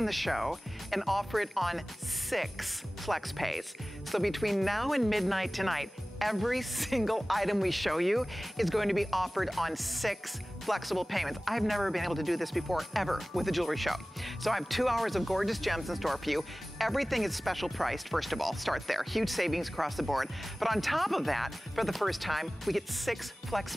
the show and offer it on six flex pays. So between now and midnight tonight, every single item we show you is going to be offered on six flexible payments. I've never been able to do this before, ever, with a jewelry show. So I have two hours of gorgeous gems in store for you. Everything is special priced, first of all. Start there. Huge savings across the board. But on top of that, for the first time, we get six flex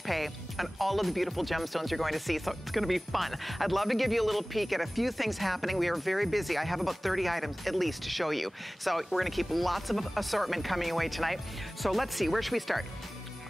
pay on all of the beautiful gemstones you're going to see. So it's gonna be fun. I'd love to give you a little peek at a few things happening. We are very busy. I have about 30 items at least to show you. So we're gonna keep lots of assortment coming away tonight. So let's see, where should we start?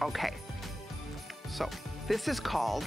Okay, so this is called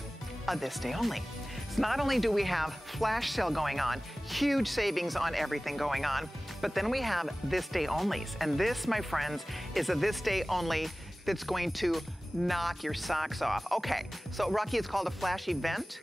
a this day only. So not only do we have flash sale going on, huge savings on everything going on, but then we have this day onlys. And this, my friends, is a this day only that's going to knock your socks off. Okay, so Rocky, it's called a flash event.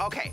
Okay,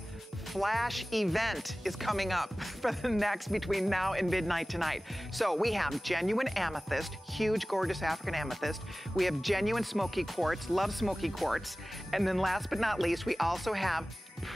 flash event is coming up for the next between now and midnight tonight. So we have genuine amethyst, huge, gorgeous African amethyst. We have genuine smoky quartz, love smoky quartz. And then last but not least, we also have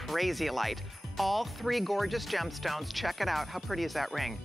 prasiolite. All three gorgeous gemstones. Check it out. How pretty is that ring?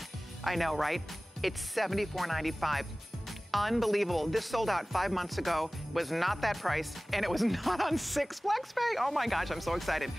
I know, right? It's $74.95 unbelievable. This sold out five months ago, was not that price, and it was not on six flex pay. Oh my gosh, I'm so excited.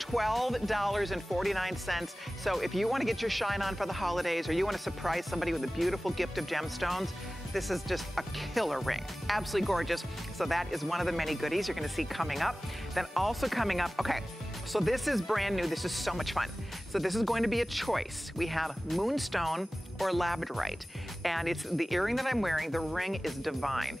$12.49. So if you wanna get your shine on for the holidays or you wanna surprise somebody with a beautiful gift of gemstones, this is just a killer ring. Absolutely gorgeous. So that is one of the many goodies you're gonna see coming up. Then also coming up, okay, so this is brand new. This is so much fun. So this is going to be a choice. We have moonstone or labradorite. And it's the earring that I'm wearing, the ring is divine.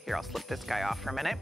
Here, I'll slip this guy off for a minute.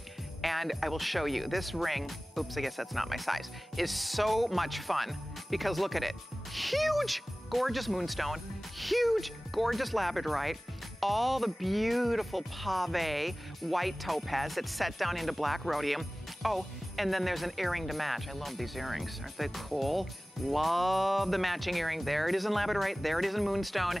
And I will show you. This ring, oops, I guess that's not my size, is so much fun because look at it. Huge, gorgeous moonstone, huge, gorgeous labradorite, all the beautiful pave white topaz that's set down into black rhodium. Oh, and then there's an earring to match. I love these earrings. Aren't they cool? Love the matching earring. There it is in labradorite. There it is in moonstone.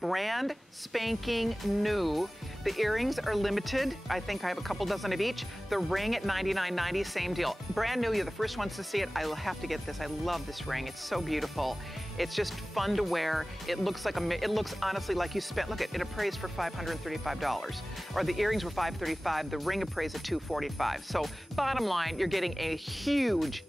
Brand spanking new. The earrings are limited. I think I have a couple dozen of each. The ring at $99.90, same deal. Brand new, you're the first ones to see it. I will have to get this. I love this ring. It's so beautiful. It's just fun to wear. It looks like a, it looks honestly like you spent, look at it appraised for $535. Or the earrings were 535, the ring appraised at 245. So bottom line, you're getting a huge,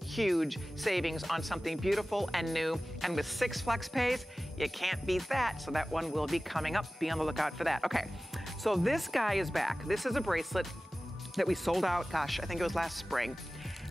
huge savings on something beautiful and new. And with six flex pays, you can't beat that. So that one will be coming up. Be on the lookout for that. Okay, so this guy is back. This is a bracelet that we sold out, gosh, I think it was last spring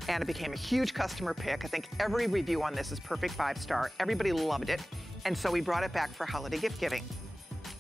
and it became a huge customer pick. I think every review on this is perfect five star. Everybody loved it. And so we brought it back for holiday gift giving.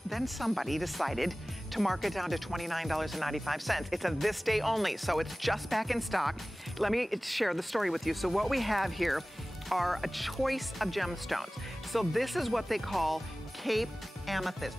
Then somebody decided to mark it down to $29.95. It's a this day only, so it's just back in stock. Let me share the story with you. So what we have here are a choice of gemstones. So this is what they call Cape Amethyst.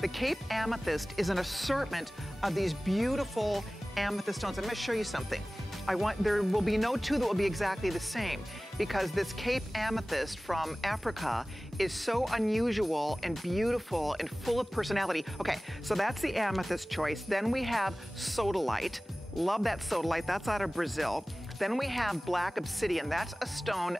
The Cape Amethyst is an assortment of these beautiful amethyst stones. I'm gonna show you something. I want, there will be no two that will be exactly the same because this Cape Amethyst from Africa is so unusual and beautiful and full of personality. Okay, so that's the amethyst choice. Then we have sodalite. Love that sodalite, that's out of Brazil. Then we have black obsidian. That's a stone,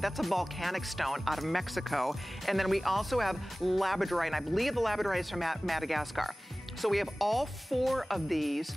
that's a volcanic stone out of Mexico. And then we also have labradorite, and I believe the labradorite is from Madagascar. So we have all four of these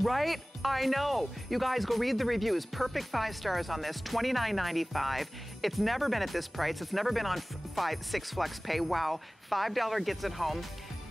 Right? I know. You guys go read the reviews. Perfect five stars on this, $29.95. It's never been at this price. It's never been on five, six flex pay. Wow. $5 gets it home.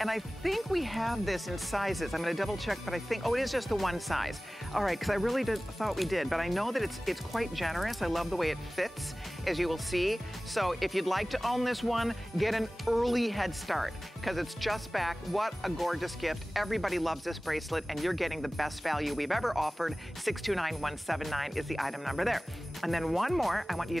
And I think we have this in sizes. I'm gonna double check, but I think, oh, it is just the one size. All right, because I really did, thought we did, but I know that it's, it's quite generous. I love the way it fits, as you will see. So if you'd like to own this one, get an early head start, because it's just back. What a gorgeous gift. Everybody loves this bracelet, and you're getting the best value we've ever offered. 629179 is the item number there. And then one more I want you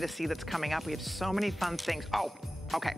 to see that's coming up. We have so many fun things. Oh, okay.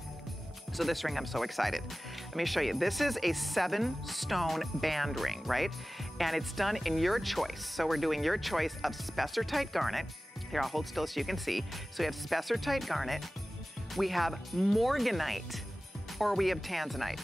So this ring, I'm so excited. Let me show you. This is a seven stone band ring, right? And it's done in your choice. So we're doing your choice of spessartite garnet. Here, I'll hold still so you can see. So we have spessartite garnet. We have morganite, or we have tanzanite,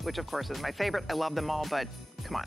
which of course is my favorite. I love them all, but come on.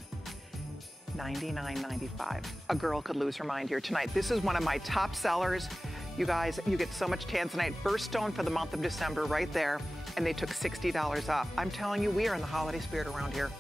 $99.95. A girl could lose her mind here tonight. This is one of my top sellers You guys, you get so much tanzanite. First stone for the month of December right there, and they took $60 off. I'm telling you, we are in the holiday spirit around here.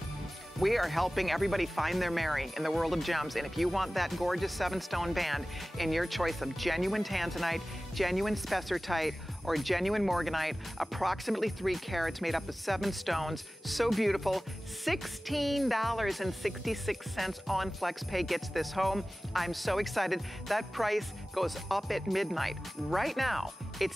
We are helping everybody find their Mary in the world of gems. And if you want that gorgeous seven stone band in your choice of genuine tanzanite, genuine spessartite, or genuine morganite, approximately three carats made up of seven stones. So beautiful. $16.66 on FlexPay gets this home. I'm so excited. That price goes up at midnight. Right now, it's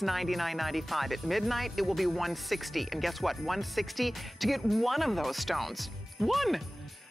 $99.95. At midnight, it will be 160. And guess what? 160 to get one of those stones one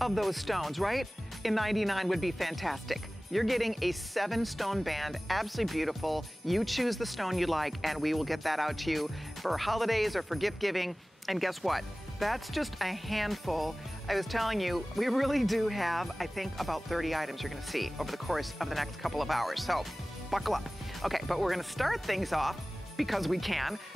of those stones, right? In 99 would be fantastic. You're getting a seven stone band, absolutely beautiful. You choose the stone you like and we will get that out to you for holidays or for gift giving. And guess what? That's just a handful. I was telling you, we really do have, I think, about 30 items you're gonna see over the course of the next couple of hours. So buckle up. Okay, but we're gonna start things off because we can.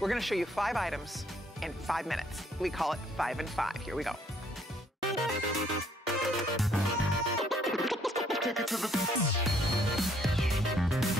We're gonna show you five items in five minutes. We call it five and five. Here we go.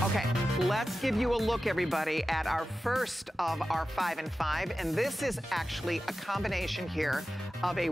Okay, let's give you a look, everybody, at our first of our five and five. And this is actually a combination here of a,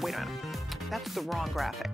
wait a minute, that's the wrong graphic.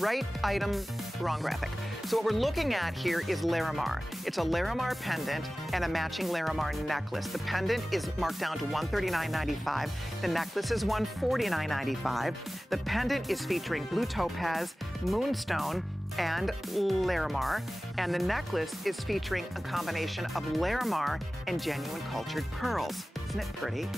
Right item, wrong graphic. So what we're looking at here is Larimar. It's a Larimar pendant and a matching Larimar necklace. The pendant is marked down to $139.95. The necklace is $149.95. The pendant is featuring blue topaz, moonstone, and Larimar. And the necklace is featuring a combination of Larimar and genuine cultured pearls. Isn't it pretty?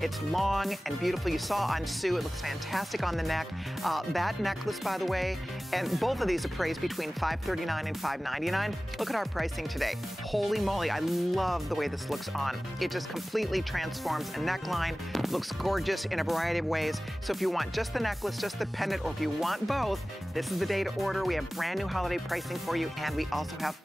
It's long and beautiful. You saw on Sue, it looks fantastic on the neck. Uh, that necklace, by the way, and both of these are priced between 539 and 599. Look at our pricing today. Holy moly, I love the way this looks on. It just completely transforms a neckline, looks gorgeous in a variety of ways. So if you want just the necklace, just the pendant, or if you want both, this is the day to order. We have brand new holiday pricing for you, and we also have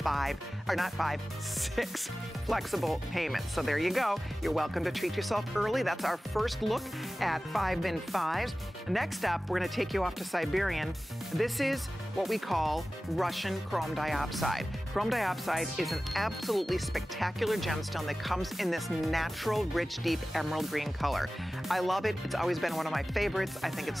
five, or not five, six flexible payments. So there you go. You're welcome to treat yourself early. That's our first look at five and fives. Next up, we're gonna take you off to Siberian. This is what we call Russian chrome diopside. Chrome diopside is an absolutely spectacular gemstone that comes in this natural, rich, deep emerald green color. I love it. It's always been one of my favorites. I think it's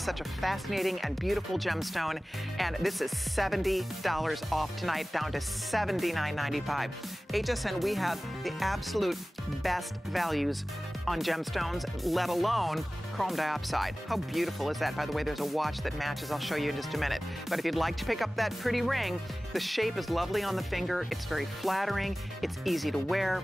such a fascinating and beautiful gemstone. And this is $70 off tonight, down to $79.95. HSN, we have the absolute best values on gemstones, let alone chrome diopside. How beautiful is that? By the way, there's a watch that matches. I'll show you in just a minute. But if you'd like to pick up that pretty ring, the shape is lovely on the finger. It's very flattering. It's easy to wear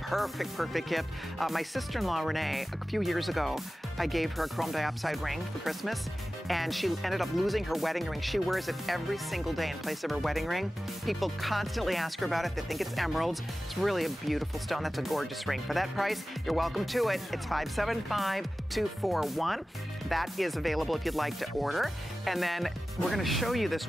perfect, perfect gift. Uh, my sister-in-law, Renee, a few years ago, I gave her a chrome diopside ring for Christmas, and she ended up losing her wedding ring. She wears it every single day in place of her wedding ring. People constantly ask her about it. They think it's emeralds. It's really a beautiful stone. That's a gorgeous ring. For that price, you're welcome to it. It's 575241. That is available if you'd like to order. And then we're gonna show you this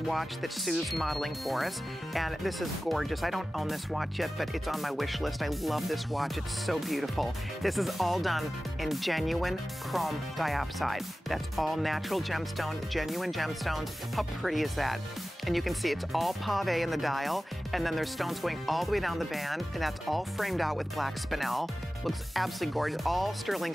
watch that Sue's modeling for us. And this is gorgeous. I don't own this watch yet, but it's on my wish list. I love this watch. It's so beautiful. This is all done in genuine chrome diopside. That's all natural gemstone, genuine gemstones. How pretty is that? And you can see it's all pave in the dial, and then there's stones going all the way down the band, and that's all framed out with black spinel. Looks absolutely gorgeous, all sterling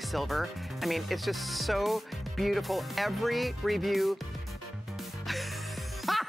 silver. I mean, it's just so beautiful. Every review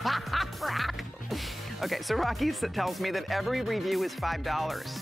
okay, so Rocky tells me that every review is $5.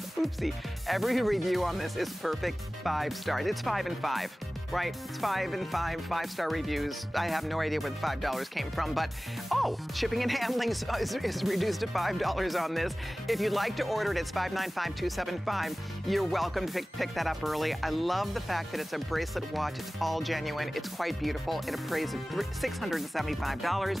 Oopsie. Every review on this is perfect five stars. It's five and five right? It's five and five, five-star reviews. I have no idea where the $5 came from, but oh, shipping and handling is, is reduced to $5 on this. If you'd like to order it, it's 595275. You're welcome to pick, pick that up early. I love the fact that it's a bracelet watch. It's all genuine. It's quite beautiful. It appraised at $675,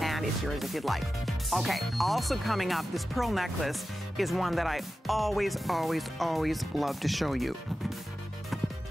and it's yours if you'd like. Okay, also coming up, this pearl necklace is one that I always, always, always love to show you.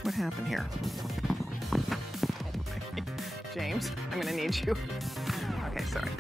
What happened here? James, I'm gonna need you. Okay, sorry.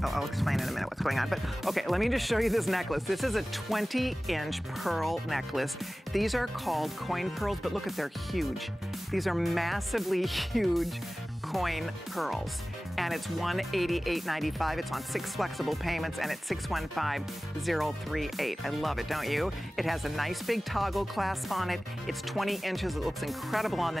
I'll, I'll, explain in a minute what's going on. But okay, let me just show you this necklace. This is a 20 inch pearl necklace. These are called coin pearls, but look at they're huge. These are massively huge coin pearls. And it's $188.95. It's on six flexible payments and it's 615038. I love it, don't you? It has a nice big toggle clasp on it. It's 20 inches. It looks incredible on the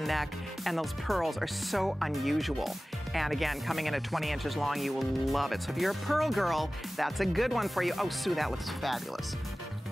neck. And those pearls are so unusual. And again, coming in at 20 inches long, you will love it. So if you're a pearl girl, that's a good one for you. Oh, Sue, that looks fabulous.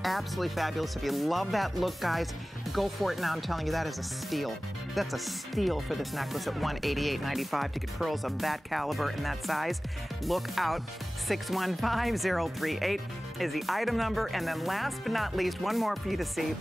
Absolutely fabulous. If you love that look, guys, go for it now. I'm telling you, that is a steal. That's a steal for this necklace at $188.95 to get pearls of that caliber and that size. Look out, 615038 is the item number. And then last but not least, one more for you to see.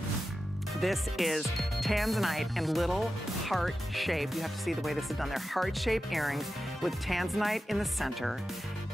This is tanzanite in little heart shape. You have to see the way this is done. They're heart-shaped earrings with tanzanite in the center.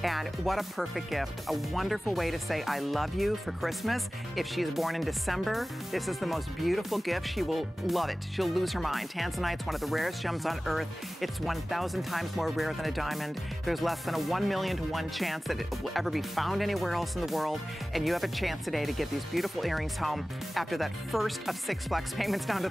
And what a perfect gift. A wonderful way to say I love you for Christmas. If she's born in December, this is the most beautiful gift. She will love it. She'll lose her mind. Tanzanite's one of the rarest gems on earth. It's 1,000 times more rare than a diamond. There's less than a 1 million to 1 chance that it will ever be found anywhere else in the world. And you have a chance today to get these beautiful earrings home after that first of six flex payments down to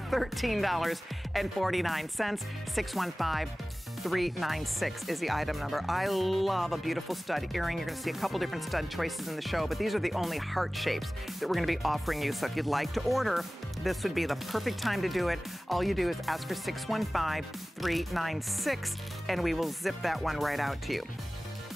$13.49. 615 396 is the item number. I love a beautiful stud earring. You're gonna see a couple different stud choices in the show, but these are the only heart shapes that we're gonna be offering you. So if you'd like to order, this would be the perfect time to do it. All you do is ask for 615-396 and we will zip that one right out to you.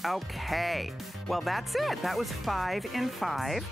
Okay, well that's it. That was five in five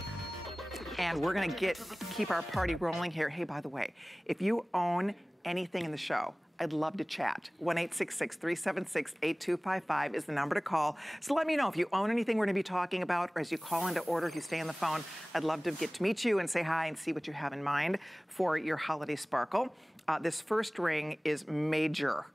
and we're gonna get keep our party rolling here. Hey, by the way, if you own anything in the show, I'd love to chat. 1-866-376-8255 is the number to call. So let me know if you own anything we're gonna be talking about or as you call into order, if you stay on the phone, I'd love to get to meet you and say hi and see what you have in mind for your holiday sparkle. Uh, this first ring is major,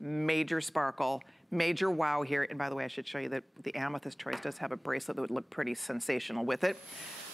major sparkle major wow here. And by the way, I should show you that the Amethyst Choice does have a bracelet that would look pretty sensational with it.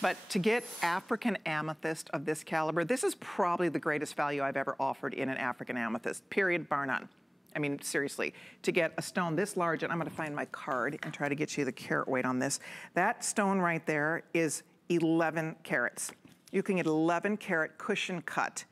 But to get African amethyst of this caliber, this is probably the greatest value I've ever offered in an African amethyst, period, bar none. I mean, seriously, to get a stone this large, and I'm gonna find my card and try to get you the carat weight on this. That stone right there is 11 carats. You can get 11 carat cushion cut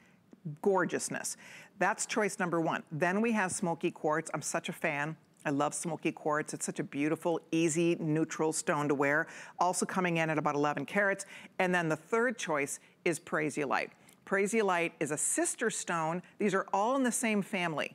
gorgeousness. That's choice number one. Then we have smoky quartz. I'm such a fan. I love smoky quartz. It's such a beautiful, easy, neutral stone to wear. Also coming in at about 11 carats. And then the third choice is Prasiolite. Prasiolite is a sister stone. These are all in the same family,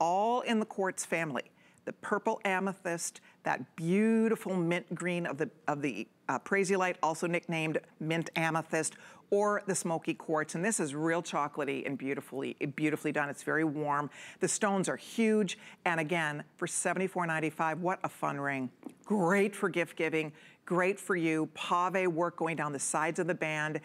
all in the quartz family. The purple amethyst, that beautiful mint green of the, of the uh, Prasiolite, also nicknamed mint amethyst, or the smoky quartz. And this is real chocolatey and beautifully, beautifully done. It's very warm. The stones are huge. And again, for $74.95, what a fun ring. Great for gift giving, great for you. Pave work going down the sides of the band.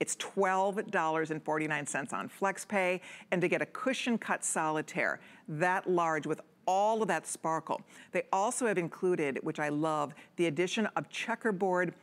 It's $12.49 on FlexPay. And to get a cushion cut solitaire, that large with all of that sparkle. They also have included, which I love, the addition of checkerboard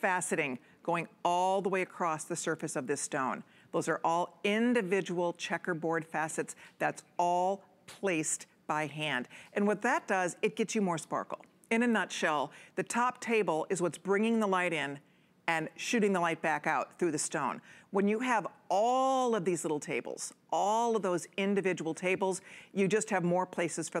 faceting going all the way across the surface of this stone. Those are all individual checkerboard facets. That's all placed by hand. And what that does, it gets you more sparkle. In a nutshell, the top table is what's bringing the light in and shooting the light back out through the stone. When you have all of these little tables, all of those individual tables, you just have more places for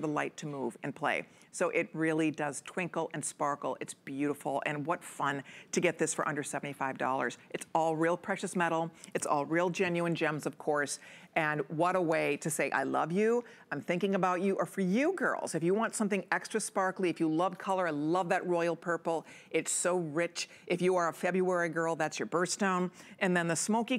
the light to move and play. So it really does twinkle and sparkle. It's beautiful. And what fun to get this for under $75. It's all real precious metal. It's all real genuine gems, of course. And what a way to say, I love you, I'm thinking about you, or for you girls, if you want something extra sparkly, if you love color, I love that royal purple. It's so rich. If you are a February girl, that's your birthstone. And then the smoky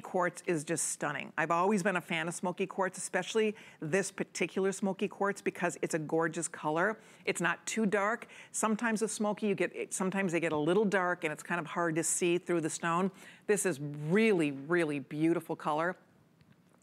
quartz is just stunning. I've always been a fan of smoky quartz, especially this particular smoky quartz because it's a gorgeous color. It's not too dark. Sometimes with smoky, you get, sometimes they get a little dark and it's kind of hard to see through the stone. This is really, really beautiful color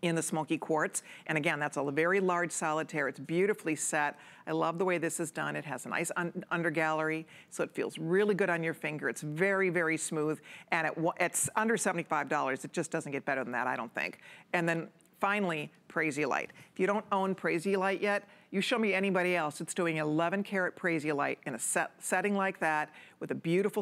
in the smoky quartz. And again, that's a very large solitaire. It's beautifully set. I love the way this is done. It has a nice un under gallery, so it feels really good on your finger. It's very, very smooth. And it, it's under $75. It just doesn't get better than that, I don't think. And then finally, Prasiolite. If you don't own Prasiolite yet, You show me anybody else that's doing 11 carat prasiolite in a set, setting like that with a beautiful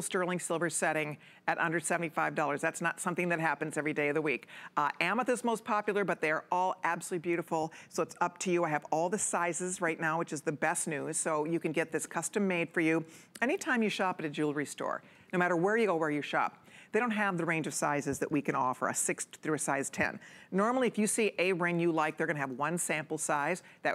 sterling silver setting at under $75. That's not something that happens every day of the week. Uh, amethyst most popular, but they're all absolutely beautiful. So it's up to you. I have all the sizes right now, which is the best news. So you can get this custom made for you anytime you shop at a jewelry store, no matter where you go, where you shop they don't have the range of sizes that we can offer, a six through a size 10. Normally, if you see a ring you like, they're gonna have one sample size. That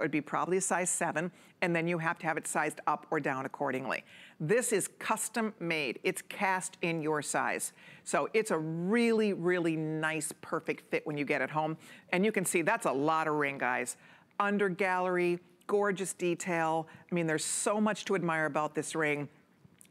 would be probably a size seven, and then you have to have it sized up or down accordingly. This is custom made. It's cast in your size. So it's a really, really nice, perfect fit when you get it home. And you can see that's a lot of ring, guys. Under gallery, gorgeous detail. I mean, there's so much to admire about this ring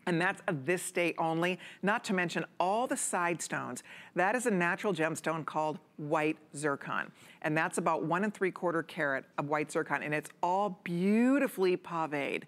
and that's this day only, not to mention all the side stones. That is a natural gemstone called white zircon. And that's about one and three quarter carat of white zircon, and it's all beautifully pavéed.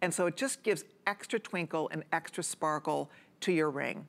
And so it just gives extra twinkle and extra sparkle to your ring.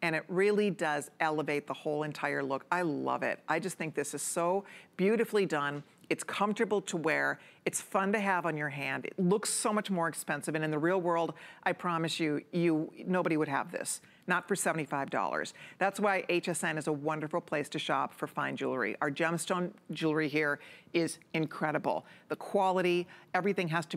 And it really does elevate the whole entire look. I love it. I just think this is so beautifully done. It's comfortable to wear. It's fun to have on your hand. It looks so much more expensive. And in the real world, I promise you, you nobody would have this not for $75. That's why HSN is a wonderful place to shop for fine jewelry. Our gemstone jewelry here is incredible. The quality, everything has to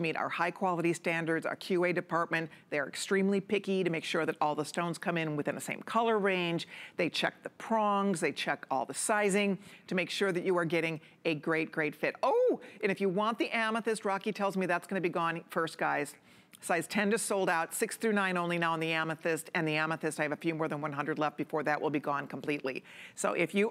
meet our high quality standards, our QA department. They're extremely picky to make sure that all the stones come in within the same color range. They check the prongs, they check all the sizing to make sure that you are getting a great, great fit. Oh, and if you want the amethyst, Rocky tells me that's gonna be gone first, guys. Size 10 just sold out, six through nine only now in the amethyst, and the amethyst, I have a few more than 100 left before that will be gone completely. So if you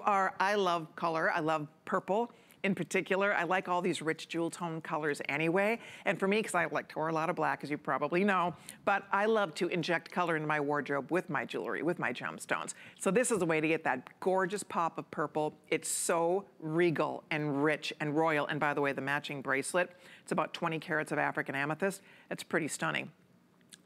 are, I love color, I love purple, in particular. I like all these rich jewel tone colors anyway. And for me, because I like to wear a lot of black, as you probably know, but I love to inject color into my wardrobe with my jewelry, with my gemstones. So this is a way to get that gorgeous pop of purple. It's so regal and rich and royal. And by the way, the matching bracelet, it's about 20 carats of African amethyst. It's pretty stunning.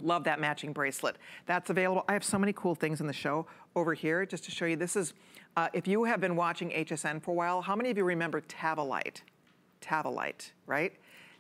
Love that matching bracelet. That's available. I have so many cool things in the show over here just to show you. This is uh, if you have been watching HSN for a while, how many of you remember Tavolite? Tavolite, right?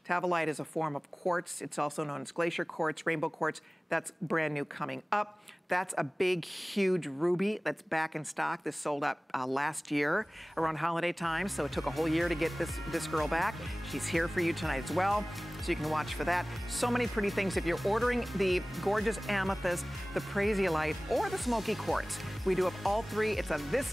Tavolite is a form of quartz. It's also known as glacier quartz, rainbow quartz. That's brand new coming up. That's a big, huge ruby that's back in stock. This sold out uh, last year around holiday time, so it took a whole year to get this, this girl back. She's here for you tonight as well, so you can watch for that. So many pretty things. If you're ordering the gorgeous amethyst, the prasiolite, or the smoky quartz, we do have all three. It's a this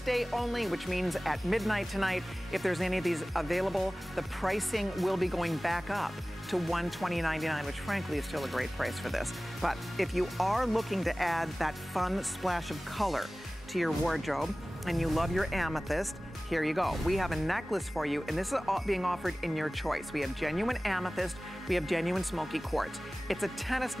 day only, which means at midnight tonight, if there's any of these available, the pricing will be going back up to $120.99, which frankly is still a great price for this. But if you are looking to add that fun splash of color to your wardrobe and you love your amethyst, here you go. We have a necklace for you, and this is being offered in your choice. We have genuine amethyst, we have genuine smoky quartz. It's a tennis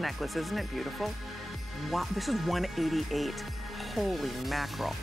necklace, isn't it beautiful? Wow, this is 188. Holy mackerel.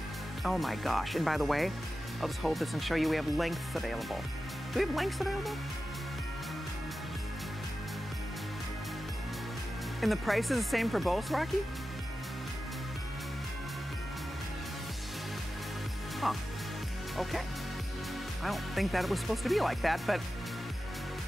Oh my gosh. And by the way, I'll just hold this and show you we have lengths available. Do we have lengths available? And the price is the same for both, Rocky? Huh. Okay. I don't think that it was supposed to be like that, but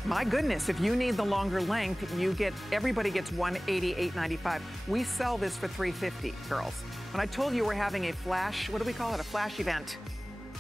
my goodness, if you need the longer length, you get, everybody gets 188.95. We sell this for 350, girls. When I told you we're having a flash, what do we call it? A flash event.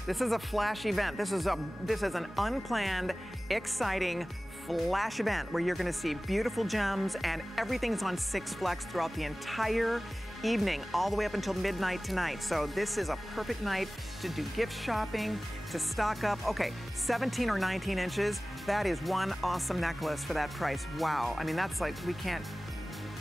This is a flash event. This is a this is an unplanned, exciting flash event where you're gonna see beautiful gems and everything's on Six Flex throughout the entire evening, all the way up until midnight tonight. So this is a perfect night to do gift shopping, to stock up. Okay, 17 or 19 inches, that is one awesome necklace for that price. Wow, I mean, that's like, we can't,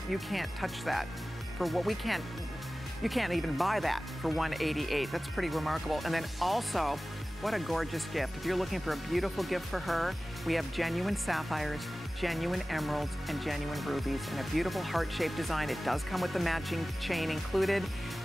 you can't touch that for what we can't, you can't even buy that for 188. That's pretty remarkable. And then also, what a gorgeous gift. If you're looking for a beautiful gift for her, we have genuine sapphires, genuine emeralds, and genuine rubies in a beautiful heart-shaped design. It does come with the matching chain included.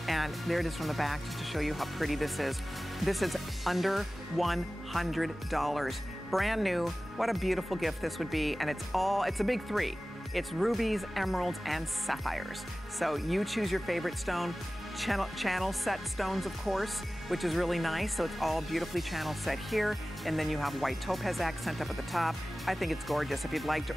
And there it is from the back just to show you how pretty this is. This is under $100. Brand new. What a beautiful gift this would be. And it's all, it's a big three. It's rubies, emeralds, and sapphires. So you choose your favorite stone channel, channel set stones, of course, which is really nice. So it's all beautifully channel set here. and then you have white topaz accent up at the top. I think it's gorgeous. If you'd like to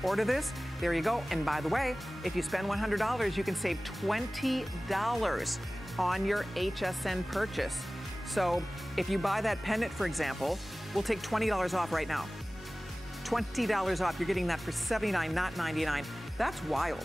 order this, there you go. And by the way, if you spend $100, you can save $20 on your HSN purchase. So if you buy that pendant, for example, we'll take $20 off right now. $20 off. You're getting that for 79, not 99. That's wild.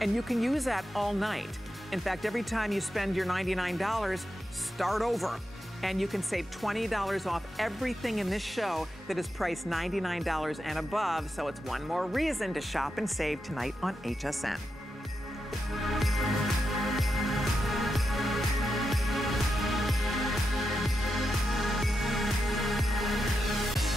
And you can use that all night. In fact, every time you spend your $99, start over. And you can save $20 off everything in this show that is priced $99 and above. So it's one more reason to shop and save tonight on HSN.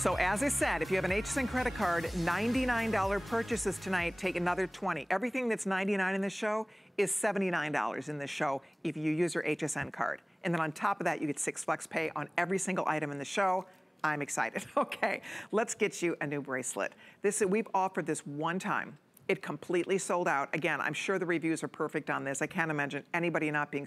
So as I said, if you have an HSN credit card, $99 purchases tonight, take another 20. Everything that's 99 in this show is $79 in this show if you use your HSN card. And then on top of that, you get six flex pay on every single item in the show. I'm excited. Okay, let's get you a new bracelet. This We've offered this one time it completely sold out. Again, I'm sure the reviews are perfect on this. I can't imagine anybody not being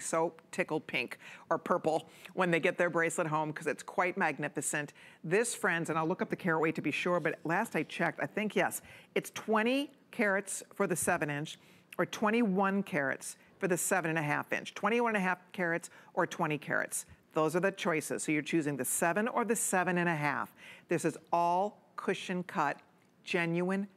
so tickled pink or purple when they get their bracelet home because it's quite magnificent. This, friends, and I'll look up the carat weight to be sure, but last I checked, I think, yes, it's 20 carats for the seven inch or 21 carats for the seven and a half inch. 21 and a half carats or 20 carats. Those are the choices. So you're choosing the seven or the seven and a half. This is all cushion cut, genuine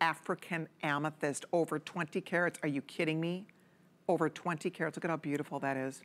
African amethyst, over 20 carats. Are you kidding me? Over 20 carats, look at how beautiful that is.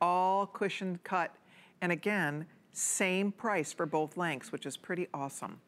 All cushion cut. And again, same price for both lengths, which is pretty awesome.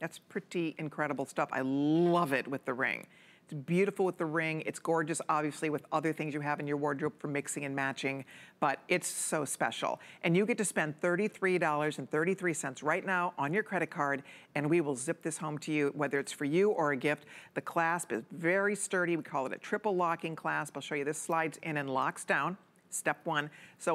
That's pretty incredible stuff. I love it with the ring. It's beautiful with the ring. It's gorgeous, obviously, with other things you have in your wardrobe for mixing and matching, but it's so special. And you get to spend $33.33 right now on your credit card, and we will zip this home to you, whether it's for you or a gift. The clasp is very sturdy. We call it a triple locking clasp. I'll show you this slides in and locks down, step one. So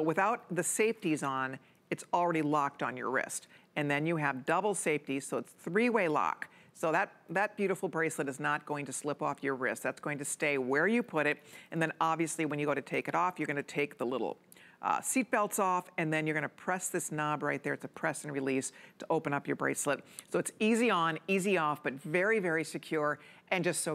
without the safeties on, it's already locked on your wrist. And then you have double safety, so it's three-way lock. So that, that beautiful bracelet is not going to slip off your wrist. That's going to stay where you put it. And then obviously when you go to take it off, you're gonna take the little uh, seat belts off, and then you're gonna press this knob right there. It's a press and release to open up your bracelet. So it's easy on, easy off, but very, very secure and just so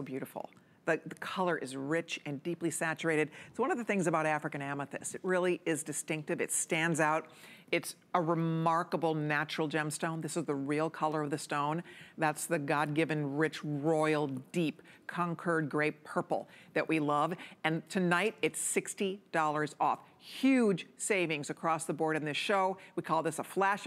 beautiful. The, the, color is rich and deeply saturated. It's one of the things about African amethyst. It really is distinctive. It stands out. It's a remarkable natural gemstone. This is the real color of the stone. That's the God-given rich royal deep Concord gray purple that we love. And tonight it's $60 off. Huge savings across the board in this show. We call this a flash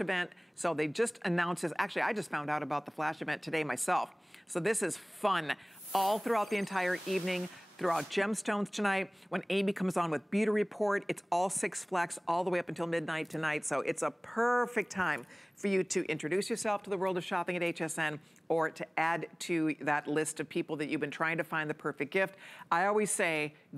event. So they just announced this. Actually, I just found out about the flash event today myself. So this is fun all throughout the entire evening throughout Gemstones tonight. When Amy comes on with Beauty Report, it's all six flex all the way up until midnight tonight. So it's a perfect time for you to introduce yourself to the world of shopping at HSN or to add to that list of people that you've been trying to find the perfect gift. I always say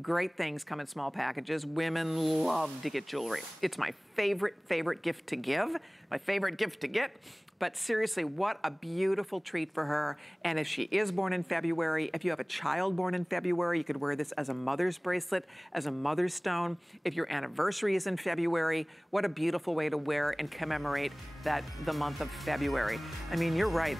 great things come in small packages. Women love to get jewelry. It's my favorite, favorite gift to give, my favorite gift to get. But seriously, what a beautiful treat for her. And if she is born in February, if you have a child born in February, you could wear this as a mother's bracelet, as a mother's stone. If your anniversary is in February, what a beautiful way to wear and commemorate that the month of February. I mean, you're right,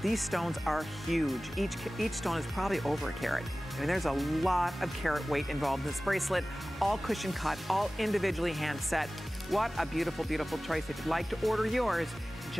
these stones are huge. Each, each stone is probably over a carat. I mean, there's a lot of carat weight involved in this bracelet, all cushion cut, all individually hand set. What a beautiful, beautiful choice. If you'd like to order yours,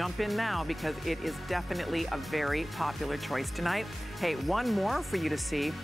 jump in now because it is definitely a very popular choice tonight. Hey, one more for you to see.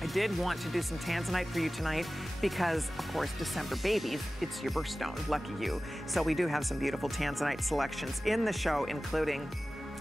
I did want to do some tanzanite for you tonight because, of course, December babies, it's your birthstone, lucky you. So we do have some beautiful tanzanite selections in the show, including,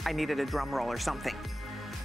I needed a drum roll or something.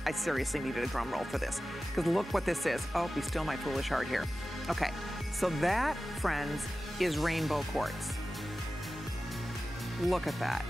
I seriously needed a drum roll for this because look what this is. Oh, be still my foolish heart here. Okay, so that, friends, is rainbow quartz. Look at that.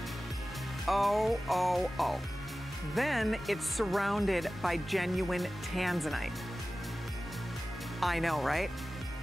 Oh, oh, oh. Then it's surrounded by genuine tanzanite. I know, right?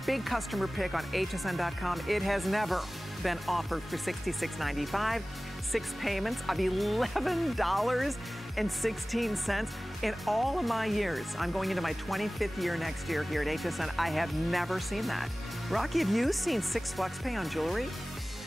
Big customer pick on hsn.com. It has never, been offered for $66.95. Six payments of $11.16. In all of my years, I'm going into my 25th year next year here at HSN, I have never seen that. Rocky, have you seen six flex pay on jewelry?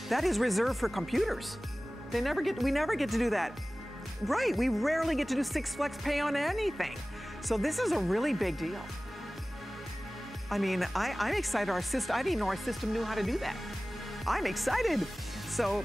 That is reserved for computers. They never get, we never get to do that. Right, we rarely get to do six flex pay on anything. So this is a really big deal. I mean, I, am excited our system, I didn't know our system knew how to do that. I'm excited. So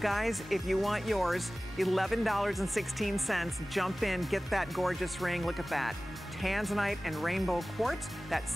guys, if you want yours, $11.16, jump in, get that gorgeous ring. Look at that. Tanzanite and rainbow quartz, that's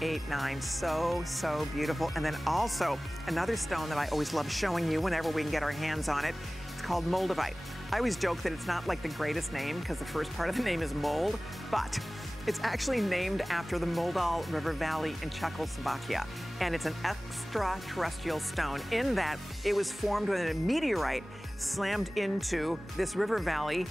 605189. So, so beautiful. And then also another stone that I always love showing you whenever we can get our hands on it. It's called Moldavite. I always joke that it's not like the greatest name because the first part of the name is mold, but it's actually named after the Moldau River Valley in Czechoslovakia. And it's an extraterrestrial stone in that it was formed when a meteorite slammed into this river valley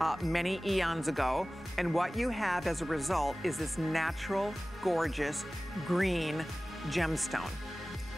uh, many eons ago. And what you have as a result is this natural, gorgeous, green gemstone.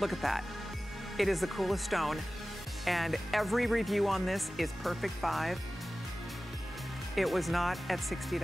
Look at that. It is the coolest stone. And every review on this is perfect five. It was not at $60.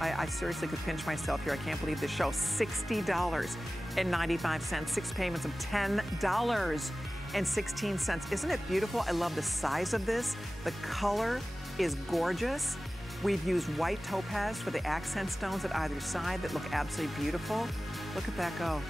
I, I, seriously could pinch myself here. I can't believe this show. $60.95, six payments of $10.16. Isn't it beautiful? I love the size of this. The color is gorgeous. We've used white topaz for the accent stones at either side that look absolutely beautiful. Look at that go.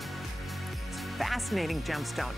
It's fascinating gemstone.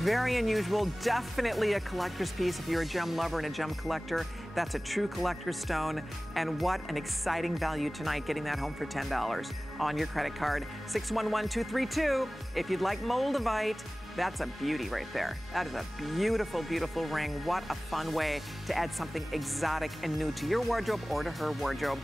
Very unusual, definitely a collector's piece if you're a gem lover and a gem collector. That's a true collector's stone. And what an exciting value tonight, getting that home for $10 on your credit card. 611232. If you'd like Moldavite, that's a beauty right there. That is a beautiful, beautiful ring. What a fun way to add something exotic and new to your wardrobe or to her wardrobe.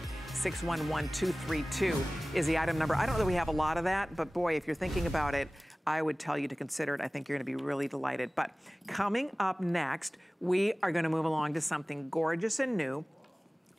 611232 is the item number. I don't know that we have a lot of that, but boy, if you're thinking about it, I would tell you to consider it. I think you're gonna be really delighted. But coming up next, we are gonna move along to something gorgeous and new.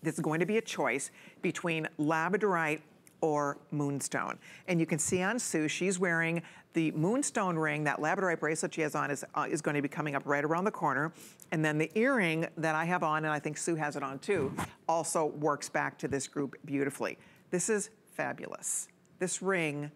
This is going to be a choice between labradorite or moonstone. And you can see on Sue, she's wearing the moonstone ring, that labradorite bracelet she has on is, uh, is going to be coming up right around the corner. And then the earring that I have on, and I think Sue has it on too, also works back to this group beautifully. This is fabulous. This ring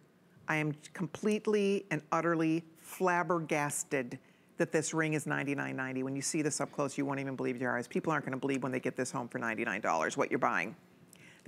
I am completely and utterly flabbergasted that this ring is $99.90. When you see this up close, you won't even believe your eyes. People aren't gonna believe when they get this home for $99 what you're buying.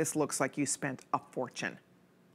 This looks like you spent a fortune,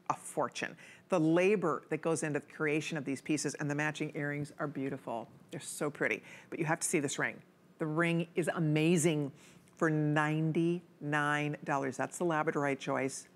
a fortune. The labor that goes into the creation of these pieces and the matching earrings are beautiful. They're so pretty, but you have to see this ring. The ring is amazing for $99. That's the labradorite choice.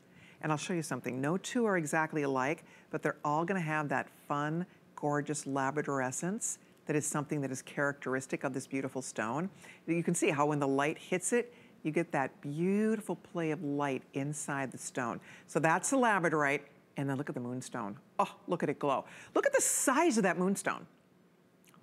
And I'll show you something. No two are exactly alike, but they're all gonna have that fun, gorgeous labradorescence that is something that is characteristic of this beautiful stone. You can see how when the light hits it, you get that beautiful play of light inside the stone. So that's the labradorite, and then look at the moonstone. Oh, look at it glow. Look at the size of that moonstone.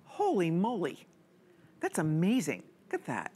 Holy moly. That's amazing. Look at that.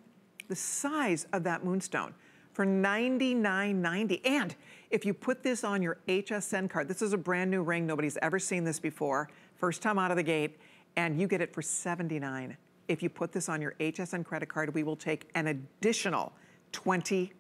The size of that moonstone for $99.90. And if you put this on your HSN card, this is a brand new ring. Nobody's ever seen this before. First time out of the gate. And you get it for 79. If you put this on your HSN credit card, we will take an additional $20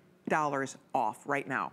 off right now.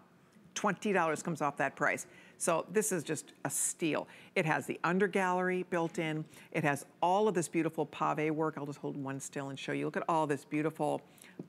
$20 comes off that price. So this is just a steal. It has the under gallery built in. It has all of this beautiful pave work. I'll just hold one still and show you. Look at all this beautiful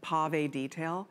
pave detail.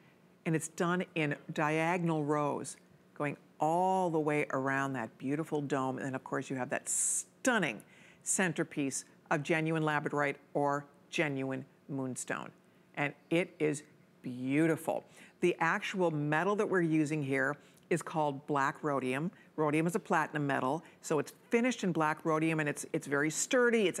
And it's done in diagonal rows going all the way around that beautiful dome. And then of course you have that stunning centerpiece of genuine labradorite or genuine moonstone. And it is beautiful. The actual metal that we're using here is called black rhodium. Rhodium is a platinum metal, so it's finished in black rhodium and it's, it's very sturdy, it's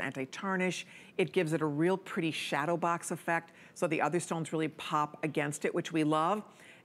anti-tarnish. It gives it a real pretty shadow box effect, so the other stones really pop against it, which we love.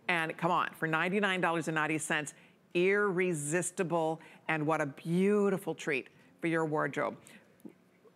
And come on, for $99.90, irresistible, and what a beautiful treat for your wardrobe.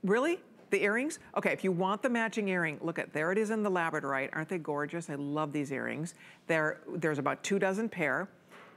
Really? The earrings? Okay, if you want the matching earring, look at, there it is in the labradorite. Aren't they gorgeous? I love these earrings. There, there's about two dozen pair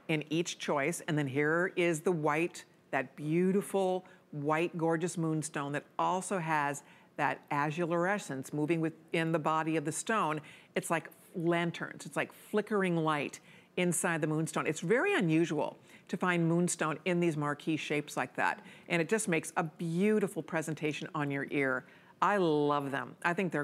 in each choice. And then here is the white, that beautiful white gorgeous moonstone that also has that adularescence moving within the body of the stone. It's like lanterns. It's like flickering light inside the moonstone. It's very unusual to find moonstone in these marquee shapes like that. And it just makes a beautiful presentation on your ear. I love them. I think they're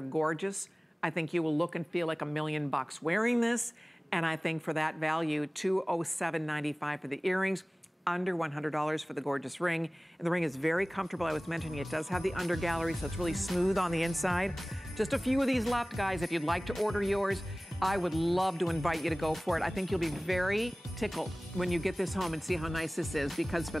gorgeous. I think you will look and feel like a million bucks wearing this. And I think for that value, 207.95 for the earrings, under $100 for the gorgeous ring. And the ring is very comfortable. I was mentioning it does have the under gallery, so it's really smooth on the inside. Just a few of these left, guys. If you'd like to order yours, I would love to invite you to go for it. I think you'll be very tickled when you get this home and see how nice this is because for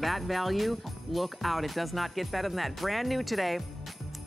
that value, look out. It does not get better than that. Brand new today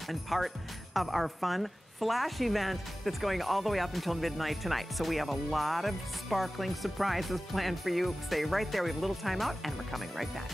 and part of our fun flash event that's going all the way up until midnight tonight. So we have a lot of sparkling surprises planned for you. Stay right there. We have a little time out and we're coming right back.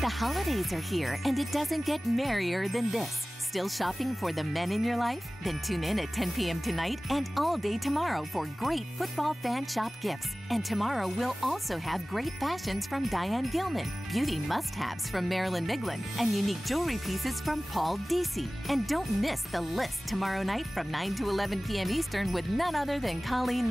The holidays are here and it doesn't get merrier than this. Still shopping for the men in your life? Then tune in at 10 p.m. tonight and all day tomorrow for great football fan shop gifts. And tomorrow we'll also have great fashions from Diane Gilman, beauty must-haves from Marilyn Miglin, and unique jewelry pieces from Paul Deasy. And don't miss the list tomorrow night from 9 to 11 p.m. Eastern with none other than Colleen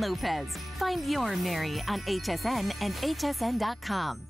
Lopez. Find your merry on HSN and hsn.com.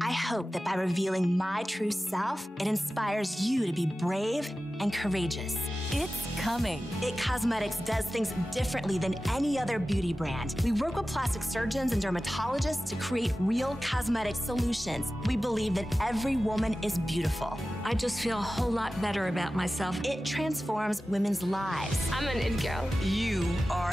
I hope that by revealing my true self, it inspires you to be brave and courageous. It's coming. It Cosmetics does things differently than any other beauty brand. We work with plastic surgeons and dermatologists to create real cosmetic solutions. We believe that every woman is beautiful. I just feel a whole lot better about myself. It transforms women's lives. I'm an it girl. You are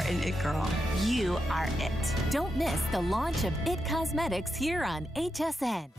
an it girl. You are it. Don't miss the launch of It Cosmetics here on HSN.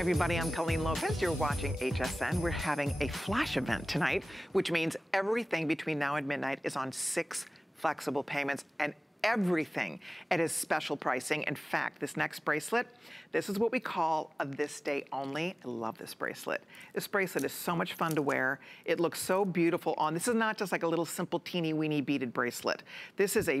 Hi, everybody. I'm Colleen Lopez. You're watching HSN. We're having a flash event tonight, which means everything between now and midnight is on six flexible payments and everything at his special pricing. In fact, this next bracelet, this is what we call a this day only. I love this bracelet. This bracelet is so much fun to wear. It looks so beautiful on. This is not just like a little simple teeny weeny beaded bracelet. This is a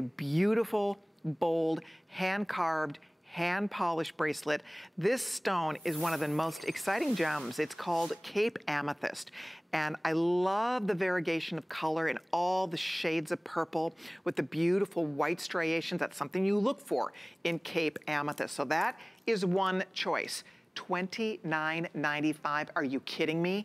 beautiful, bold, hand carved, hand polished bracelet. This stone is one of the most exciting gems. It's called Cape Amethyst. And I love the variegation of color and all the shades of purple with the beautiful white striations. That's something you look for in Cape Amethyst. So that is one choice. $29.95. Are you kidding me?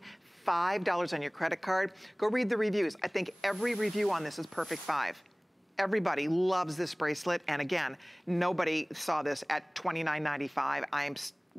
$5 on your credit card. Go read the reviews. I think every review on this is perfect five. Everybody loves this bracelet. And again, nobody saw this at $29.95. I am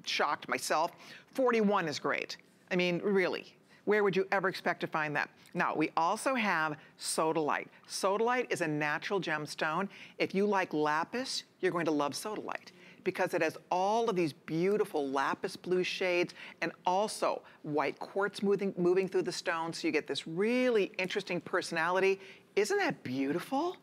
shocked myself. 41 is great. I mean, really, where would you ever expect to find that? Now, we also have sodalite. Sodalite is a natural gemstone. If you like lapis, you're going to love sodalite because it has all of these beautiful lapis blue shades and also white quartz moving, moving through the stone. So you get this really interesting personality. Isn't that beautiful?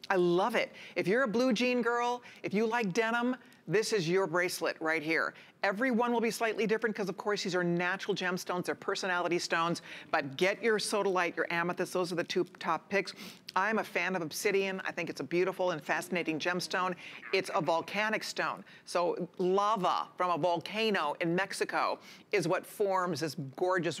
I love it. If you're a blue jean girl, if you like denim, this is your bracelet right here. Every one will be slightly different because, of course, these are natural gemstones. They're personality stones. But get your sodalite, your amethyst. Those are the two top picks. I'm a fan of obsidian. I think it's a beautiful and fascinating gemstone. It's a volcanic stone. So lava from a volcano in Mexico is what forms this gorgeous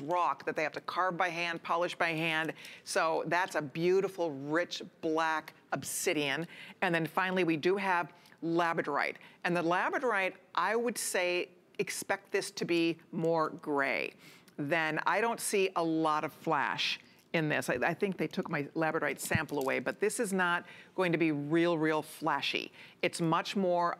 rock that they have to carve by hand, polish by hand. So that's a beautiful, rich, black obsidian. And then finally, we do have labradorite. And the labradorite, I would say, expect this to be more gray. Then I don't see a lot of flash in this. I, I, think they took my labradorite sample away, but this is not going to be real, real flashy. It's much more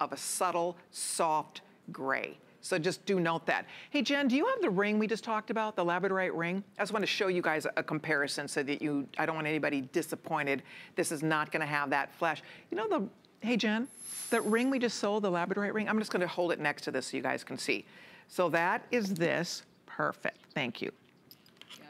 of a subtle, soft gray. So just do note that. Hey, Jen, do you have the ring we just talked about, the labradorite ring? I just want to show you guys a, a comparison so that you, I don't want anybody disappointed. This is not going to have that flash. You know the, hey, Jen, that ring we just sold, the labradorite ring, I'm just gonna hold it next to this so you guys can see. So that is this, perfect, thank you.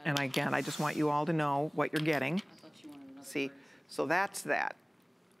And again, I just want you all to know what you're getting. See, so that's that.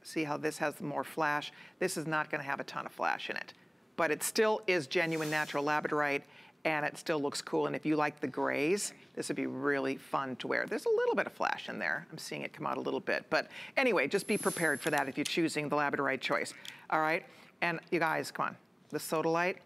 See how this has more flash? This is not gonna have a ton of flash in it, but it still is genuine natural labradorite and it still looks cool. And if you like the grays, this would be really fun to wear. There's a little bit of flash in there. I'm seeing it come out a little bit. But anyway, just be prepared for that if you're choosing the labradorite choice. All right. And you guys, come on, the Sodalite,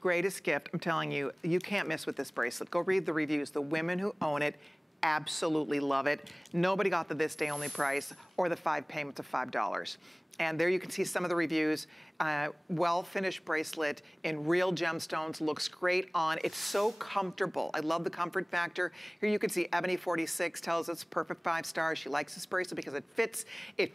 greatest gift. I'm telling you, you can't miss with this bracelet. Go read the reviews. The women who own it absolutely love it. Nobody got the this day only price or the five payments of $5. And there you can see some of the reviews. Uh, well-finished bracelet in real gemstones, looks great on. It's so comfortable. I love the comfort factor. Here you can see Ebony46 tells us perfect five stars. She likes this bracelet because it fits. It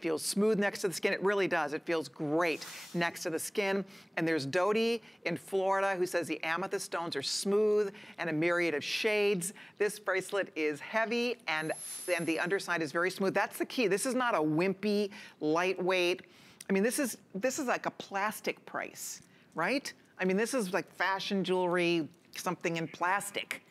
feels smooth next to the skin. It really does. It feels great next to the skin. And there's Dodie in Florida who says the amethyst stones are smooth and a myriad of shades. This bracelet is heavy and, and the underside is very smooth. That's the key. This is not a wimpy, lightweight, I mean, this is, this is like a plastic price, right? I mean, this is like fashion jewelry, something in plastic.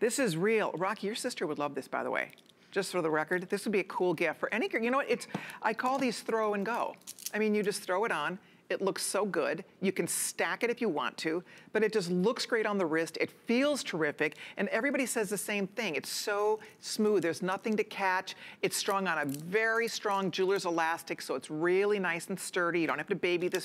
This is real. Rocky, your sister would love this, by the way. Just for the record, this would be a cool gift for any, girl. you know what, it's, I call these throw and go. I mean, you just throw it on, it looks so good. You can stack it if you want to, but it just looks great on the wrist. It feels terrific, and everybody says the same thing. It's so smooth. There's nothing to catch. It's strung on a very strong jeweler's elastic, so it's really nice and sturdy. You don't have to baby this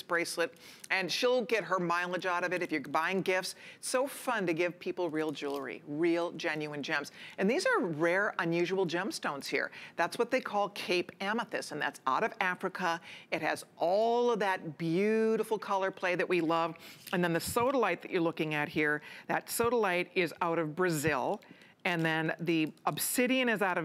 bracelet, and she'll get her mileage out of it if you're buying gifts. So fun to give people real jewelry, real genuine gems. And these are rare, unusual gemstones here. That's what they call Cape Amethyst, and that's out of Africa. It has all of that beauty beautiful color play that we love. And then the sodalite that you're looking at here, that sodalite is out of Brazil. And then the obsidian is out of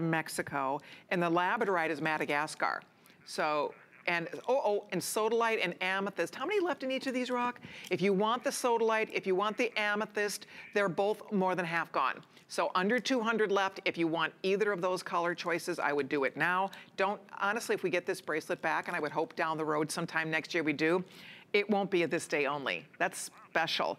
Mexico. And the labradorite is Madagascar. So and oh, oh, and sodalite and amethyst. How many left in each of these, Rock? If you want the sodalite, if you want the amethyst, they're both more than half gone. So under 200 left. If you want either of those color choices, I would do it now. Don't, honestly, if we get this bracelet back, and I would hope down the road sometime next year we do, it won't be a this day only. That's special.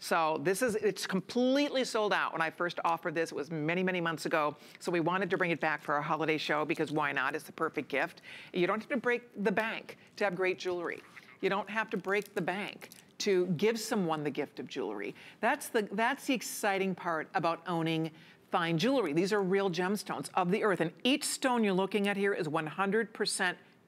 So this is, it's completely sold out. When I first offered this, it was many, many months ago. So we wanted to bring it back for our holiday show because why not? It's the perfect gift. You don't have to break the bank to have great jewelry. You don't have to break the bank to give someone the gift of jewelry. That's the, that's the exciting part about owning fine jewelry. These are real gemstones of the earth. And each stone you're looking at here is 100%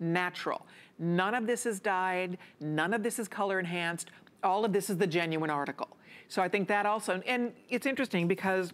natural. None of this is dyed, none of this is color enhanced, all of this is the genuine article. So I think that also, and it's interesting because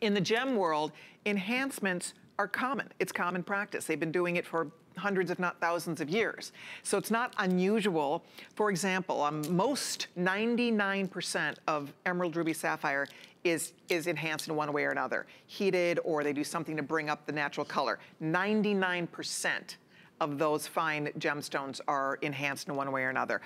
in the gem world, enhancements are common. It's common practice. They've been doing it for hundreds, if not thousands of years. So it's not unusual. For example, um, most 99% of emerald ruby sapphire is, is enhanced in one way or another. Heated or they do something to bring up the natural color. 99% of those fine gemstones are enhanced in one way or another.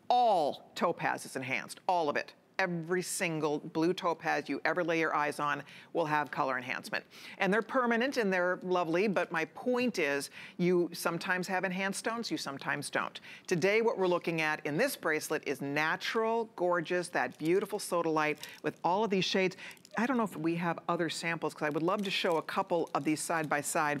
All topaz is enhanced, all of it every single blue topaz you ever lay your eyes on will have color enhancement. And they're permanent and they're lovely, but my point is you sometimes have enhanced stones, you sometimes don't. Today what we're looking at in this bracelet is natural, gorgeous, that beautiful sodalite with all of these shades. I don't know if we have other samples because I would love to show a couple of these side by side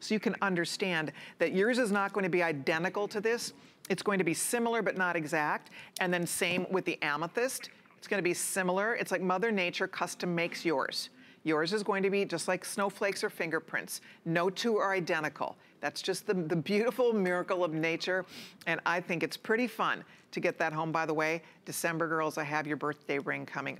so you can understand that yours is not going to be identical to this. It's going to be similar but not exact. And then same with the amethyst. It's gonna be similar. It's like Mother Nature custom makes yours. Yours is going to be just like snowflakes or fingerprints. No two are identical. That's just the, the beautiful miracle of nature. And I think it's pretty fun to get that home. By the way, December girls, I have your birthday ring coming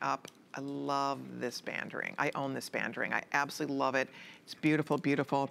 up. I love this band ring. I own this band ring. I absolutely love it. It's beautiful, beautiful.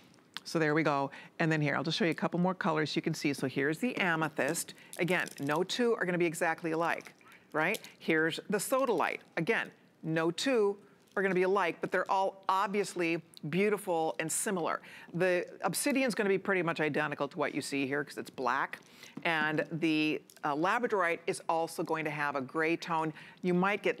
So there we go. And then here, I'll just show you a couple more colors you can see. So here's the amethyst. Again, no two are gonna be exactly alike, right? Here's the sodalite. Again, no two are gonna be alike, but they're all obviously beautiful and similar. The obsidian's gonna be pretty much identical to what you see here because it's black. And the uh, labradorite is also going to have a gray tone. You might get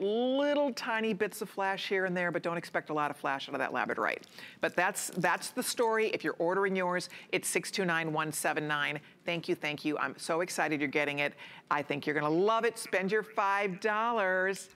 little tiny bits of flash here and there, but don't expect a lot of flash out of that labradorite. But that's, that's the story. If you're ordering yours, it's 629179. Thank you, thank you. I'm so excited you're getting it. I think you're gonna love it. Spend your $5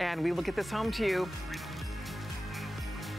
and we will get this home to you.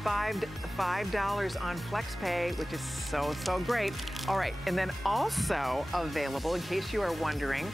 Five, $5 on FlexPay, which is so, so great. All right, and then also available, in case you are wondering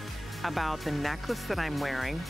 about the necklace that I'm wearing,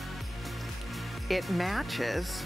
it matches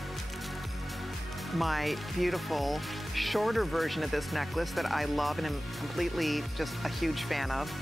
my beautiful shorter version of this necklace that I love and am completely just a huge fan of.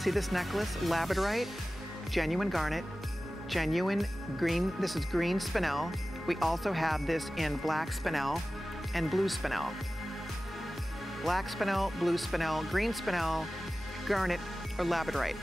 See this necklace, labradorite, genuine garnet, genuine green, this is green spinel. We also have this in black spinel and blue spinel. Black spinel, blue spinel, green spinel, garnet, or labradorite.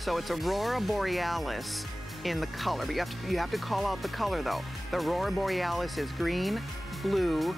So it's Aurora Borealis in the color, but you have to, you have to call out the color though. The Aurora Borealis is green, blue,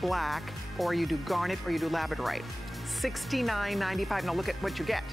black, or you do garnet or you do labradorite. $69.95. Now look at what you get.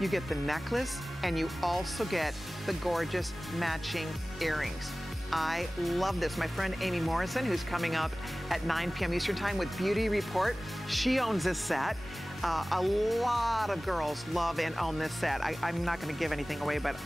You get the necklace and you also get the gorgeous matching earrings. I love this. My friend Amy Morrison, who's coming up at 9 p.m. Eastern Time with Beauty Report, she owns this set. Uh, a lot of girls love and own this set. I, am not going to give anything away, but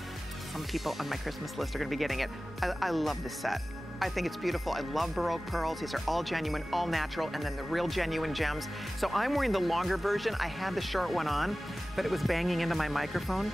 some people on my Christmas list are going to be getting it. I, I love this set. I think it's beautiful. I love Baroque pearls. These are all genuine, all natural, and then the real genuine gems. So I'm wearing the longer version. I had the short one on, but it was banging into my microphone.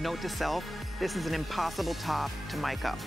Note to self, this is an impossible top to mic up.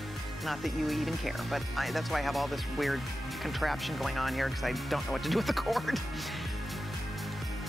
Not that you even care, but I, that's why I have all this weird contraption going on here because I don't know what to do with the cord.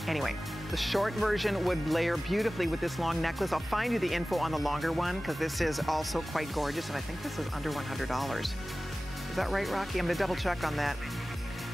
Anyway, the short version would layer beautifully with this long necklace. I'll find you the info on the longer one because this is also quite gorgeous and I think this is under $100. Is that right, Rocky? I'm gonna double check on that.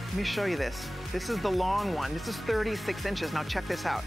Let me show you this. This is the long one. This is 36 inches. Now check this out.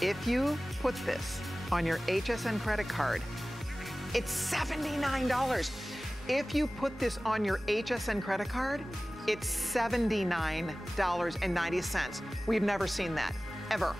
If you put this on your HSN credit card, it's $79. If you put this on your HSN credit card, it's $79.90. We've never seen that, ever.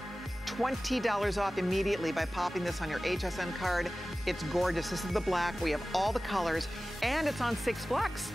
$20 off immediately by popping this on your HSN card. It's gorgeous. This is the black. We have all the colors, and it's on six flex.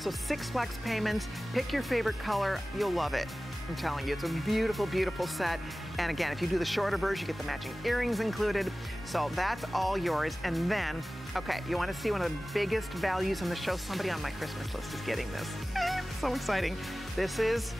So six flex payments. Pick your favorite color. You'll love it. I'm telling you, it's a beautiful, beautiful set. And again, if you do the shorter version, you get the matching earrings included. So that's all yours. And then, okay, you wanna see one of the biggest values in the show? Somebody on my Christmas list is getting this. so exciting. This is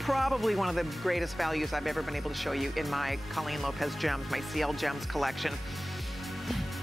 probably one of the greatest values I've ever been able to show you in my Colleen Lopez Gems, my CL Gems collection.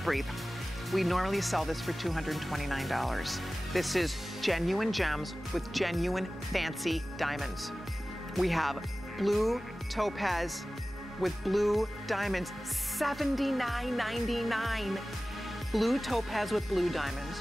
Breathe. We normally sell this for $229. This is genuine gems with genuine fancy diamonds. We have blue topaz with blue diamonds, $79.99. Blue topaz with blue diamonds,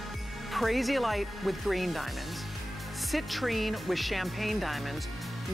crazy Light with green diamonds, citrine with champagne diamonds,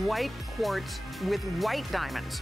white quartz with white diamonds.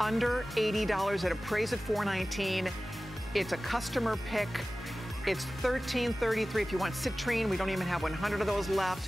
Under $80 at appraise at 419. It's a customer pick. It's 1333 if you want citrine. We don't even have 100 of those left.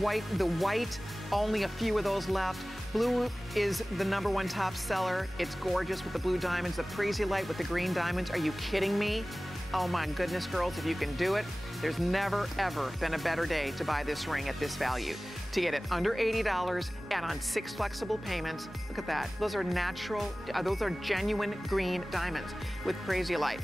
White, the white, only a few of those left. Blue is the number one top seller. It's gorgeous with the blue diamonds, the Crazy Light with the green diamonds. Are you kidding me? Oh my goodness, girls, if you can do it, there's never, ever been a better day to buy this ring at this value. To get it under $80 and on six flexible payments, look at that. Those are natural, uh, those are genuine green diamonds with Crazy Light.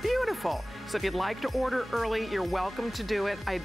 Beautiful. So if you'd like to order early, you're welcome to do it. I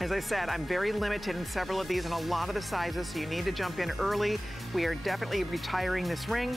as I said, I'm very limited in several of these and a lot of the sizes, so you need to jump in early. We are definitely retiring this ring.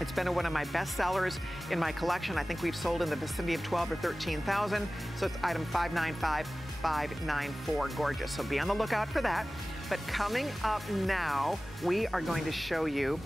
It's been one of my best sellers in my collection. I think we've sold in the vicinity of 12 or 13,000. So it's item 595594, gorgeous. So be on the lookout for that. But coming up now, we are going to show you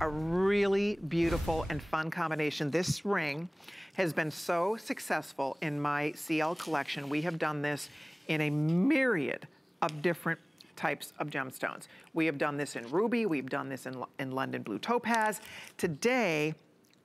a really beautiful and fun combination. This ring has been so successful in my CL collection. We have done this in a myriad of different types of gemstones. We have done this in ruby, we've done this in, in London blue topaz. Today,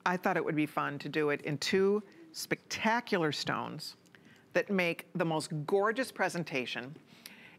I thought it would be fun to do it in two spectacular stones that make the most gorgeous presentation.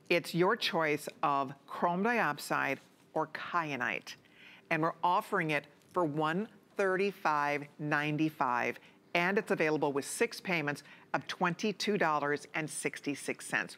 It's your choice of chrome diopside or kyanite. And we're offering it for $135.95 and it's available with six payments of $22.66.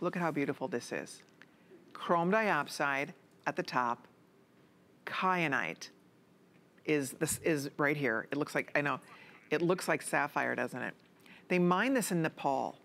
Look at how beautiful this is. Chrome diopside at the top, kyanite is this is right here. It looks like, I know, it looks like sapphire, doesn't it? They mine this in Nepal,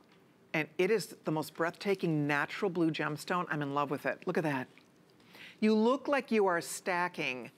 and it is the most breathtaking natural blue gemstone. I'm in love with it. Look at that. You look like you are stacking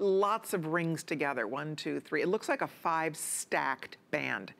lots of rings together. One, two, three. It looks like a five stacked band.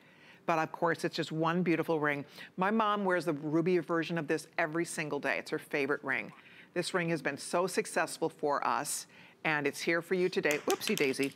But of course, it's just one beautiful ring. My mom wears the ruby version of this every single day. It's her favorite ring. This ring has been so successful for us, and it's here for you today. Whoopsie daisy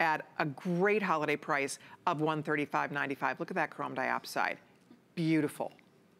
at a great holiday price of $135.95. Look at that chrome diopside. beautiful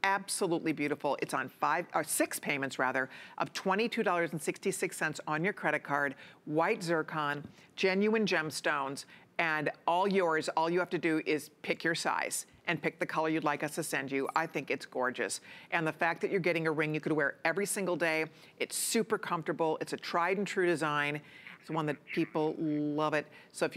absolutely beautiful. It's on five or six payments rather of $22.66 on your credit card, white zircon, genuine gemstones, and all yours. All you have to do is pick your size and pick the color you'd like us to send you. I think it's gorgeous. And the fact that you're getting a ring you could wear every single day, it's super comfortable. It's a tried and true design. It's one that people love it. So if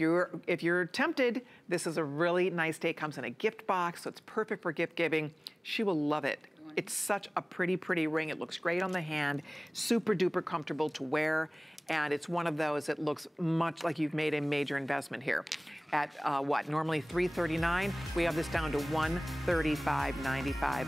you're if you're tempted, this is a really nice day. It comes in a gift box, so it's perfect for gift giving. She will love it. It's such a pretty, pretty ring. It looks great on the hand, super duper comfortable to wear. And it's one of those that looks much like you've made a major investment here. At uh, what, normally 339, we have this down to $135.95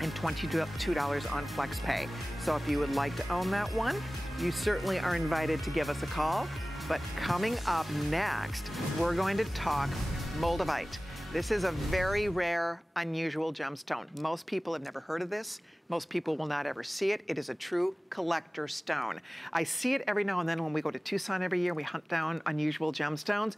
and $22 on FlexPay. So if you would like to own that one, you certainly are invited to give us a call. But coming up next, we're going to talk Moldavite. This is a very rare, unusual gemstone. Most people have never heard of this. Most people will not ever see it. It is a true collector stone. I see it every now and then when we go to Tucson every year. We hunt down unusual gemstones,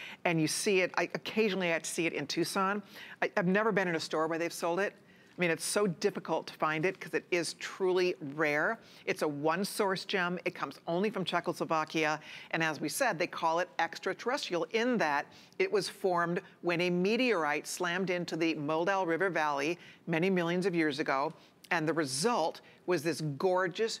and you see it. I, occasionally, I see it in Tucson. I, I've never been in a store where they've sold it. I mean, it's so difficult to find it because it is truly rare. It's a one source gem. It comes only from Czechoslovakia. And as we said, they call it extraterrestrial in that it was formed when a meteorite slammed into the Moldau River Valley many millions of years ago. And the result was this gorgeous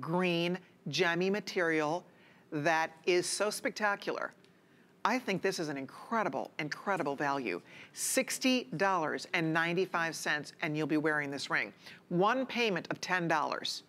green gemmy material that is so spectacular. I think this is an incredible, incredible value. $60.95 and you'll be wearing this ring. One payment of $10.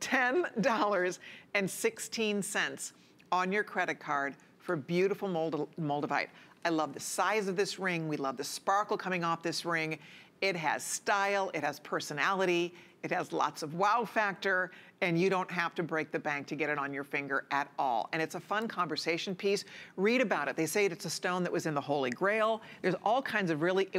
$10.16 on your credit card for beautiful Moldavite. I love the size of this ring. We love the sparkle coming off this ring. It has style, it has personality, it has lots of wow factor, and you don't have to break the bank to get it on your finger at all. And it's a fun conversation piece. Read about it. They say it's a stone that was in the Holy Grail. There's all kinds of really, it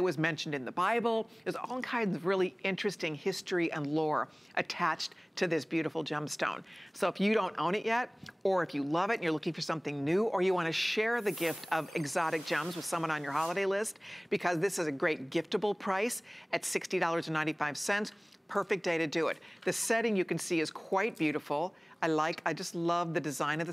was mentioned in the Bible. There's all kinds of really interesting history and lore attached to this beautiful gemstone. So if you don't own it yet, or if you love it and you're looking for something new, or you want to share the gift of exotic gems with someone on your holiday list, because this is a great giftable price at $60.95, perfect day to do it. The setting you can see is quite beautiful. I like, I just love the design of the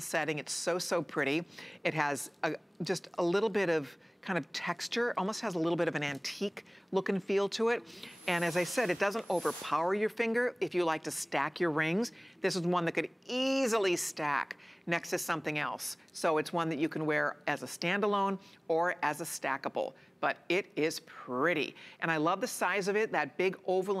setting. It's so, so pretty. It has a, just a little bit of kind of texture, almost has a little bit of an antique look and feel to it. And as I said, it doesn't overpower your finger. If you like to stack your rings, this is one that could easily stack next to something else. So it's one that you can wear as a standalone or as a stackable but it is pretty. And I love the size of it, that big oval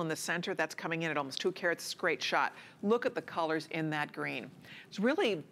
in the center that's coming in at almost two carats, it's a great shot. Look at the colors in that green. It's really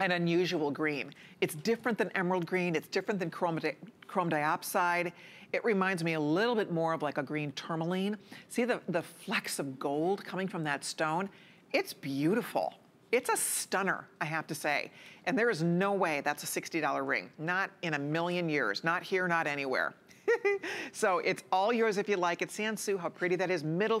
an unusual green. It's different than emerald green, it's different than chrome, di chrome diopside. It reminds me a little bit more of like a green tourmaline. See the, the flecks of gold coming from that stone? It's beautiful. It's a stunner, I have to say. And there is no way that's a $60 ring. Not in a million years. Not here, not anywhere. so it's all yours if you like it. Sansu, how pretty that is. Middle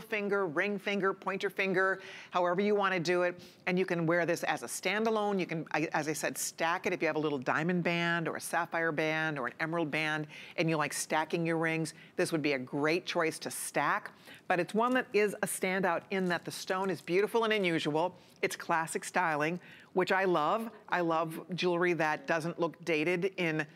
finger, ring finger, pointer finger, however you want to do it. And you can wear this as a standalone. You can, as I said, stack it if you have a little diamond band or a sapphire band or an emerald band and you like stacking your rings. This would be a great choice to stack. But it's one that is a standout in that the stone is beautiful and unusual. It's classic styling, which I love. I love jewelry that doesn't look dated in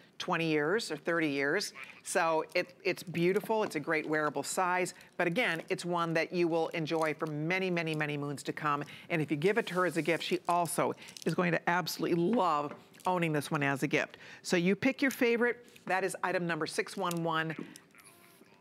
20 years or 30 years. So it, it's beautiful, it's a great wearable size, but again, it's one that you will enjoy for many, many, many moons to come. And if you give it to her as a gift, she also is going to absolutely love owning this one as a gift. So you pick your favorite. That is item number 611.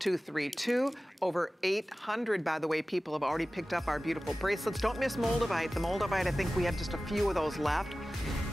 232. Over 800, by the way, people have already picked up our beautiful bracelets. Don't miss Moldavite. The Moldavite, I think we have just a few of those left.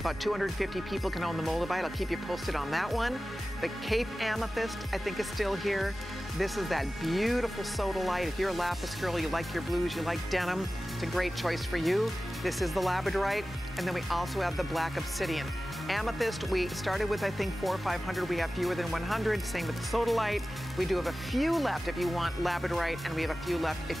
About 250 people can own the Moldavite. I'll keep you posted on that one. The Cape Amethyst, I think, is still here. This is that beautiful sodalite. If you're a lapis girl, you like your blues, you like denim, it's a great choice for you. This is the labradorite. And then we also have the black obsidian. Amethyst, we started with, I think, four or 500. We have fewer than 100. Same with the sodalite. We do have a few left if you want labradorite, and we have a few left if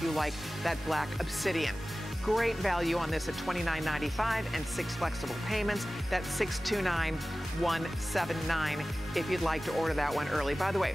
you like that black obsidian. Great value on this at $29.95 and six flexible payments. That's 629,179 if you'd like to order that one early. By the way,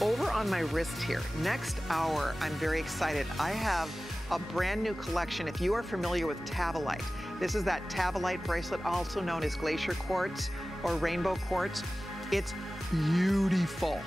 over on my wrist here, next hour, I'm very excited. I have a brand new collection. If you are familiar with Tavolite, this is that Tavolite bracelet, also known as glacier quartz or rainbow quartz. It's beautiful.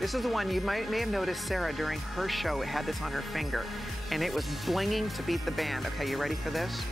This is the one you might may have noticed Sarah during her show had this on her finger and it was blinging to beat the band. Okay, you ready for this?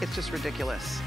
It's just ridiculous.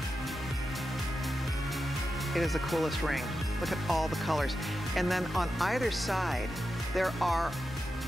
It is the coolest ring. Look at all the colors. And then on either side, there are,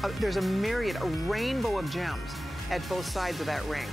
a, there's a myriad, a rainbow of gems at both sides of that ring.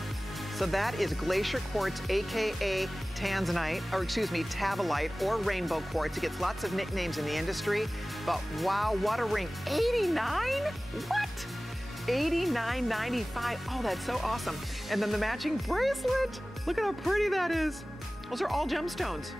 So that is glacier quartz, AKA tanzanite, or excuse me, tavolite or rainbow quartz. It gets lots of nicknames in the industry, but wow, what a ring. 89? What? 89.95. Oh, that's so awesome. And then the matching bracelet. Look at how pretty that is. Those are all gemstones.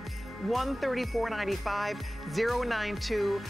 134.95, 092,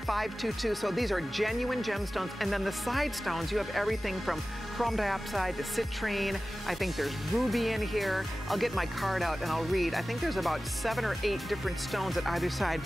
522. So these are genuine gemstones. And then the side stones, you have everything from chrome diopside to citrine. I think there's ruby in here. I'll get my card out and I'll read. I think there's about seven or eight different stones at either side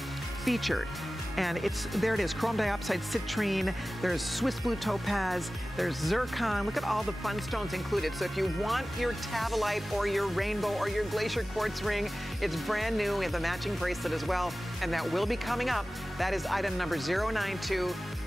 featured. And it's there it is chrome diopside citrine. There's swiss blue topaz. There's zircon. Look at all the fun stones included. So if you want your tavolite or your rainbow or your glacier quartz ring it's brand new. We have the matching bracelet as well. And that will be coming up. That is item number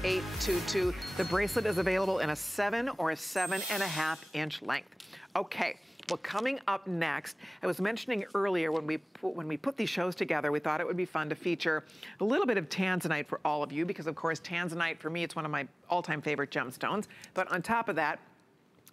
092822 the bracelet is available in a seven or a seven and a half inch length okay well, coming up next, I was mentioning earlier when we put, when we put these shows together, we thought it would be fun to feature a little bit of tanzanite for all of you because, of course, tanzanite for me, it's one of my all-time favorite gemstones. But on top of that,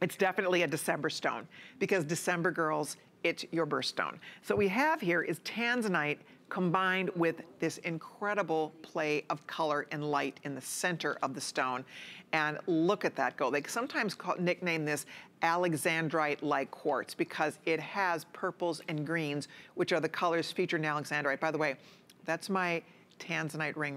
it's definitely a December stone because December girls, it's your birthstone. So what we have here is tanzanite combined with this incredible play of color and light in the center of the stone. And look at that go. They sometimes call, nickname this alexandrite-like quartz because it has purples and greens, which are the colors featured in alexandrite. By the way, that's my tanzanite ring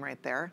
right there.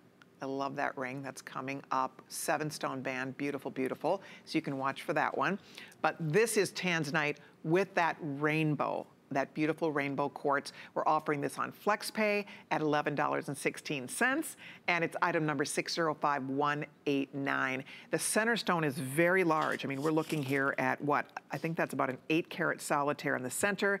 I love that ring that's coming up. Seven stone band, beautiful, beautiful. So you can watch for that one. But this is tanzanite with that rainbow that beautiful rainbow quartz. We're offering this on FlexPay at $11.16, and it's item number 605189. The center stone is very large. I mean, we're looking here at what? I think that's about an eight carat solitaire in the center,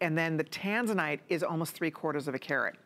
and then the tanzanite is almost three quarters of a carat.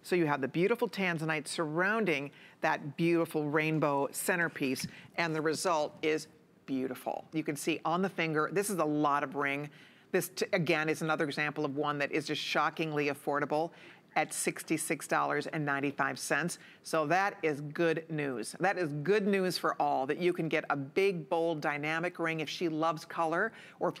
So you have the beautiful tanzanite surrounding that beautiful rainbow centerpiece, and the result is beautiful. You can see on the finger, this is a lot of ring. This, again, is another example of one that is just shockingly affordable at $66.95. So that is good news. That is good news for all, that you can get a big, bold, dynamic ring if she loves color, or if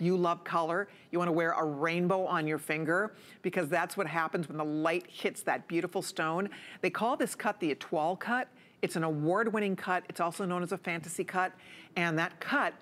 you love color, you wanna wear a rainbow on your finger, because that's what happens when the light hits that beautiful stone. They call this cut the Etoile cut. It's an award-winning cut. It's also known as a fantasy cut. And that cut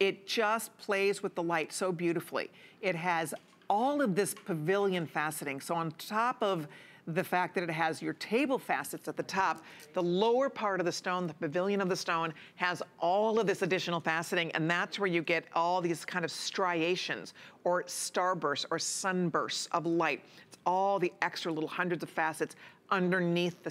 it just plays with the light so beautifully. It has all of this pavilion faceting. So on top of the fact that it has your table facets at the top, the lower part of the stone, the pavilion of the stone, has all of this additional faceting, and that's where you get all these kind of striations or starbursts or sunbursts of light. It's all the extra little hundreds of facets underneath the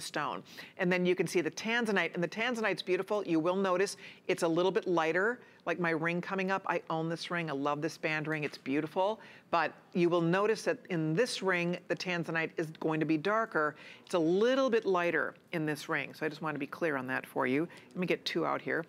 stone. And then you can see the tanzanite, and the tanzanite's beautiful. You will notice it's a little bit lighter, like my ring coming up. I own this ring. I love this band ring. It's beautiful. But you will notice that in this ring, the tanzanite is going to be darker. It's a little bit lighter in this ring. So I just want to be clear on that for you. Let me get two out here.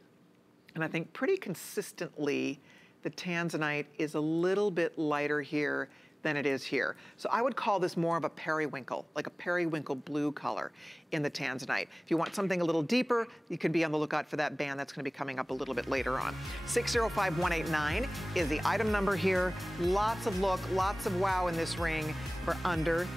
And I think pretty consistently, the tanzanite is a little bit lighter here than it is here. So I would call this more of a periwinkle, like a periwinkle blue color in the tanzanite. If you want something a little deeper, you can be on the lookout for that band that's gonna be coming up a little bit later on. 605189 is the item number here. Lots of look, lots of wow in this ring for under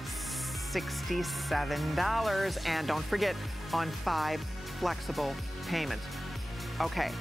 $67. And don't forget, on five flexible payments. Okay,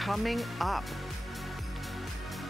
coming up,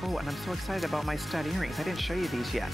Oh, and I'm so excited about my stud earrings. I didn't show you these yet.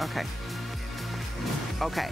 Okay. Okay.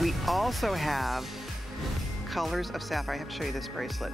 We also have colors of sapphire. I have to show you this bracelet.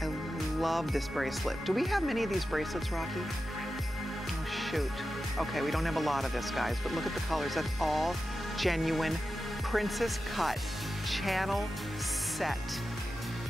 I love this bracelet. Do we have many of these bracelets, Rocky? Oh, shoot. Okay, we don't have a lot of this, guys, but look at the colors. That's all genuine princess cut channel set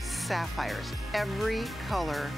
sapphires. Every color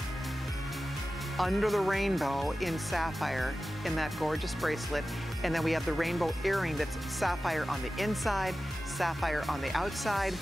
under the rainbow in sapphire in that gorgeous bracelet. And then we have the rainbow earring that's sapphire on the inside, sapphire on the outside.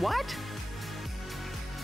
What?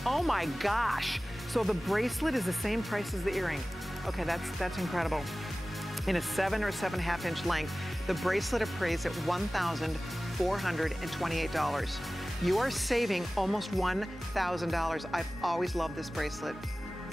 Oh my gosh. So the bracelet is the same price as the earring. Okay, that's, that's incredible. In a seven or seven half inch length, the bracelet appraised at $1,428. You are saving almost $1,000. I've always loved this bracelet.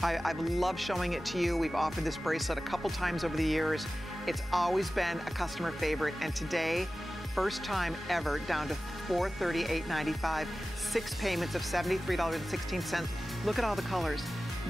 I, have loved showing it to you. We've offered this bracelet a couple times over the years. It's always been a customer favorite. And today, first time ever, down to $438.95, six payments of $73.16. Look at all the colors.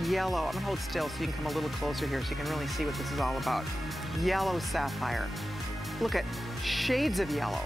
Yellow, I'm gonna hold still so you can come a little closer here so you can really see what this is all about. Yellow sapphire. Look at shades of yellow.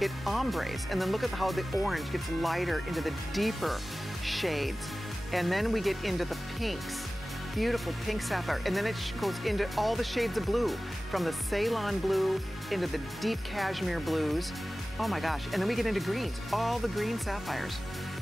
It ombres, and then look at how the orange gets lighter into the deeper shades. And then we get into the pinks. Beautiful pink sapphire. And then it goes into all the shades of blue, from the Ceylon blue into the deep Kashmir blues. Oh my gosh. And then we get into greens, all the green sapphires.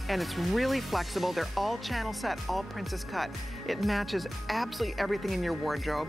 And it's really flexible. They're all channel set, all princess cut. It matches absolutely everything in your wardrobe.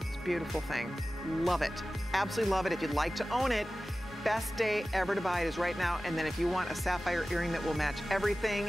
It's a beautiful thing. Love it. Absolutely love it. If you'd like to own it, best day ever to buy it is right now. And then if you want a sapphire earring that will match everything,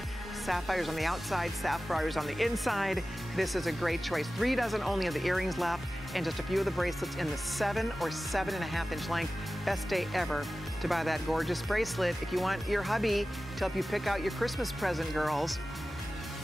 sapphires on the outside, sapphires on the inside. This is a great choice. Three dozen only of the earrings left and just a few of the bracelets in the seven or seven and a half inch length. Best day ever to buy that gorgeous bracelet. If you want your hubby to help you pick out your Christmas present, girls,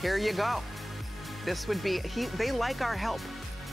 here you go. This would be, he, they like our help.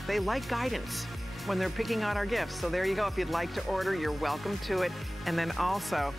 They like guidance when they're picking out our gifts. So there you go. If you'd like to order, you're welcome to it. And then also,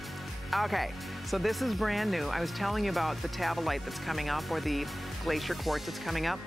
okay, so this is brand new. I was telling you about the Tavolite that's coming up or the Glacier Quartz that's coming up.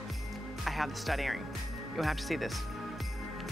I have the stud earring. You'll have to see this.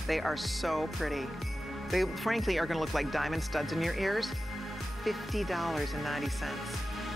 They are so pretty. They frankly are gonna look like diamond studs in your ears. $50.90.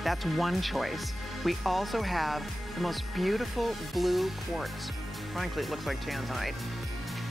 That's one choice. We also have the most beautiful blue quartz. Frankly, it looks like tanzanite.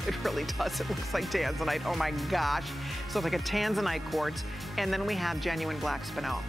It really does. It looks like tanzanite. Oh my gosh. So it's like a tanzanite quartz. And then we have genuine black spinel.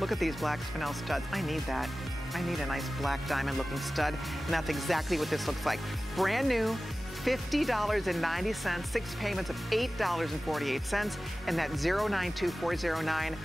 Look at these black spinel studs. I need that. I need a nice black diamond looking stud. And that's exactly what this looks like. Brand new, $50.90, six payments of $8.48, and that 092409.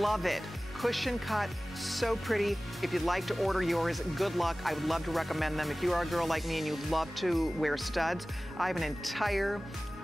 Love it. Cushion cut, so pretty. If you'd like to order yours, good luck. I would love to recommend them. If you are a girl like me and you love to wear studs, I have an entire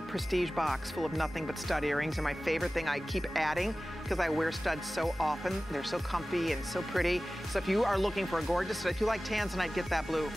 prestige box full of nothing but stud earrings. They're my favorite thing. I keep adding because I wear studs so often. They're so comfy and so pretty. So if you are looking for a gorgeous, if you like tanzanite, get that blue.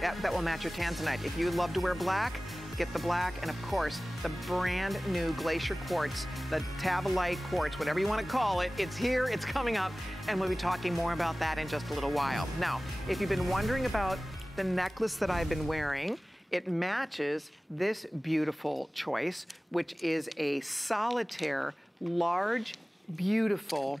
Yeah, that will match your tanzanite. If you love to wear black, get the black, and of course, the brand new Glacier Quartz, the Tavolite Quartz, whatever you want to call it. It's here, it's coming up, and we'll be talking more about that in just a little while. Now, if you've been wondering about the necklace that I've been wearing, it matches this beautiful choice, which is a solitaire, large, beautiful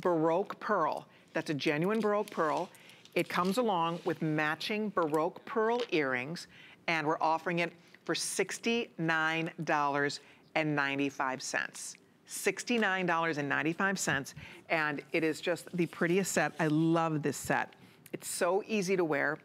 Baroque pearl. That's a genuine Baroque pearl. It comes along with matching Baroque pearl earrings, and we're offering it for $69.95. $69.95, and it is just the prettiest set. I love this set. It's so easy to wear.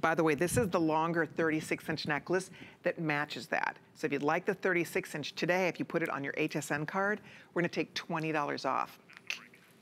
By the way, this is the longer 36 inch necklace that matches that. So if you'd like the 36 inch today, if you put it on your HSN card, we're gonna take $20 off.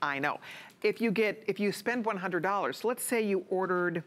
I know. If you get, if you spend $100, so let's say you ordered,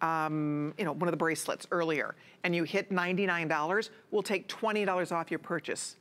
um, you know, one of the bracelets earlier and you hit $99, we'll take $20 off your purchase.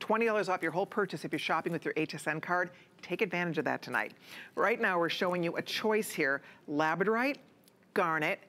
$20 off your whole purchase if you're shopping with your HSN card. Take advantage of that tonight. Right now, we're showing you a choice here, labradorite, garnet,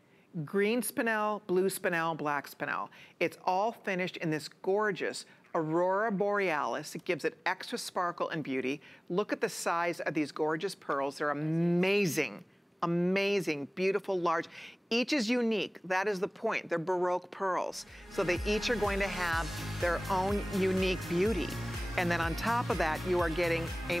green spinel, blue spinel, black spinel. It's all finished in this gorgeous Aurora Borealis. It gives it extra sparkle and beauty. Look at the size of these gorgeous pearls. They're amazing, amazing, beautiful, large. Each is unique. That is the point. They're Baroque pearls. So they each are going to have their own unique beauty. And then on top of that, you are getting a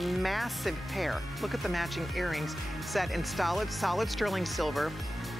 massive pair. Look at the matching earrings set in solid, solid sterling silver.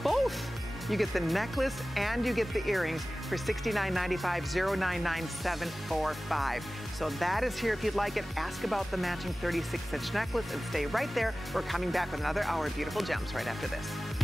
Both You get the necklace and you get the earrings for $69.95, 099745. So that is here if you'd like it. Ask about the matching 36-inch necklace and stay right there. We're coming back with another hour of beautiful gems right after this.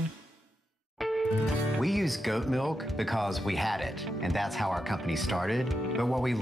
We use goat milk because we had it, and that's how our company started. But what we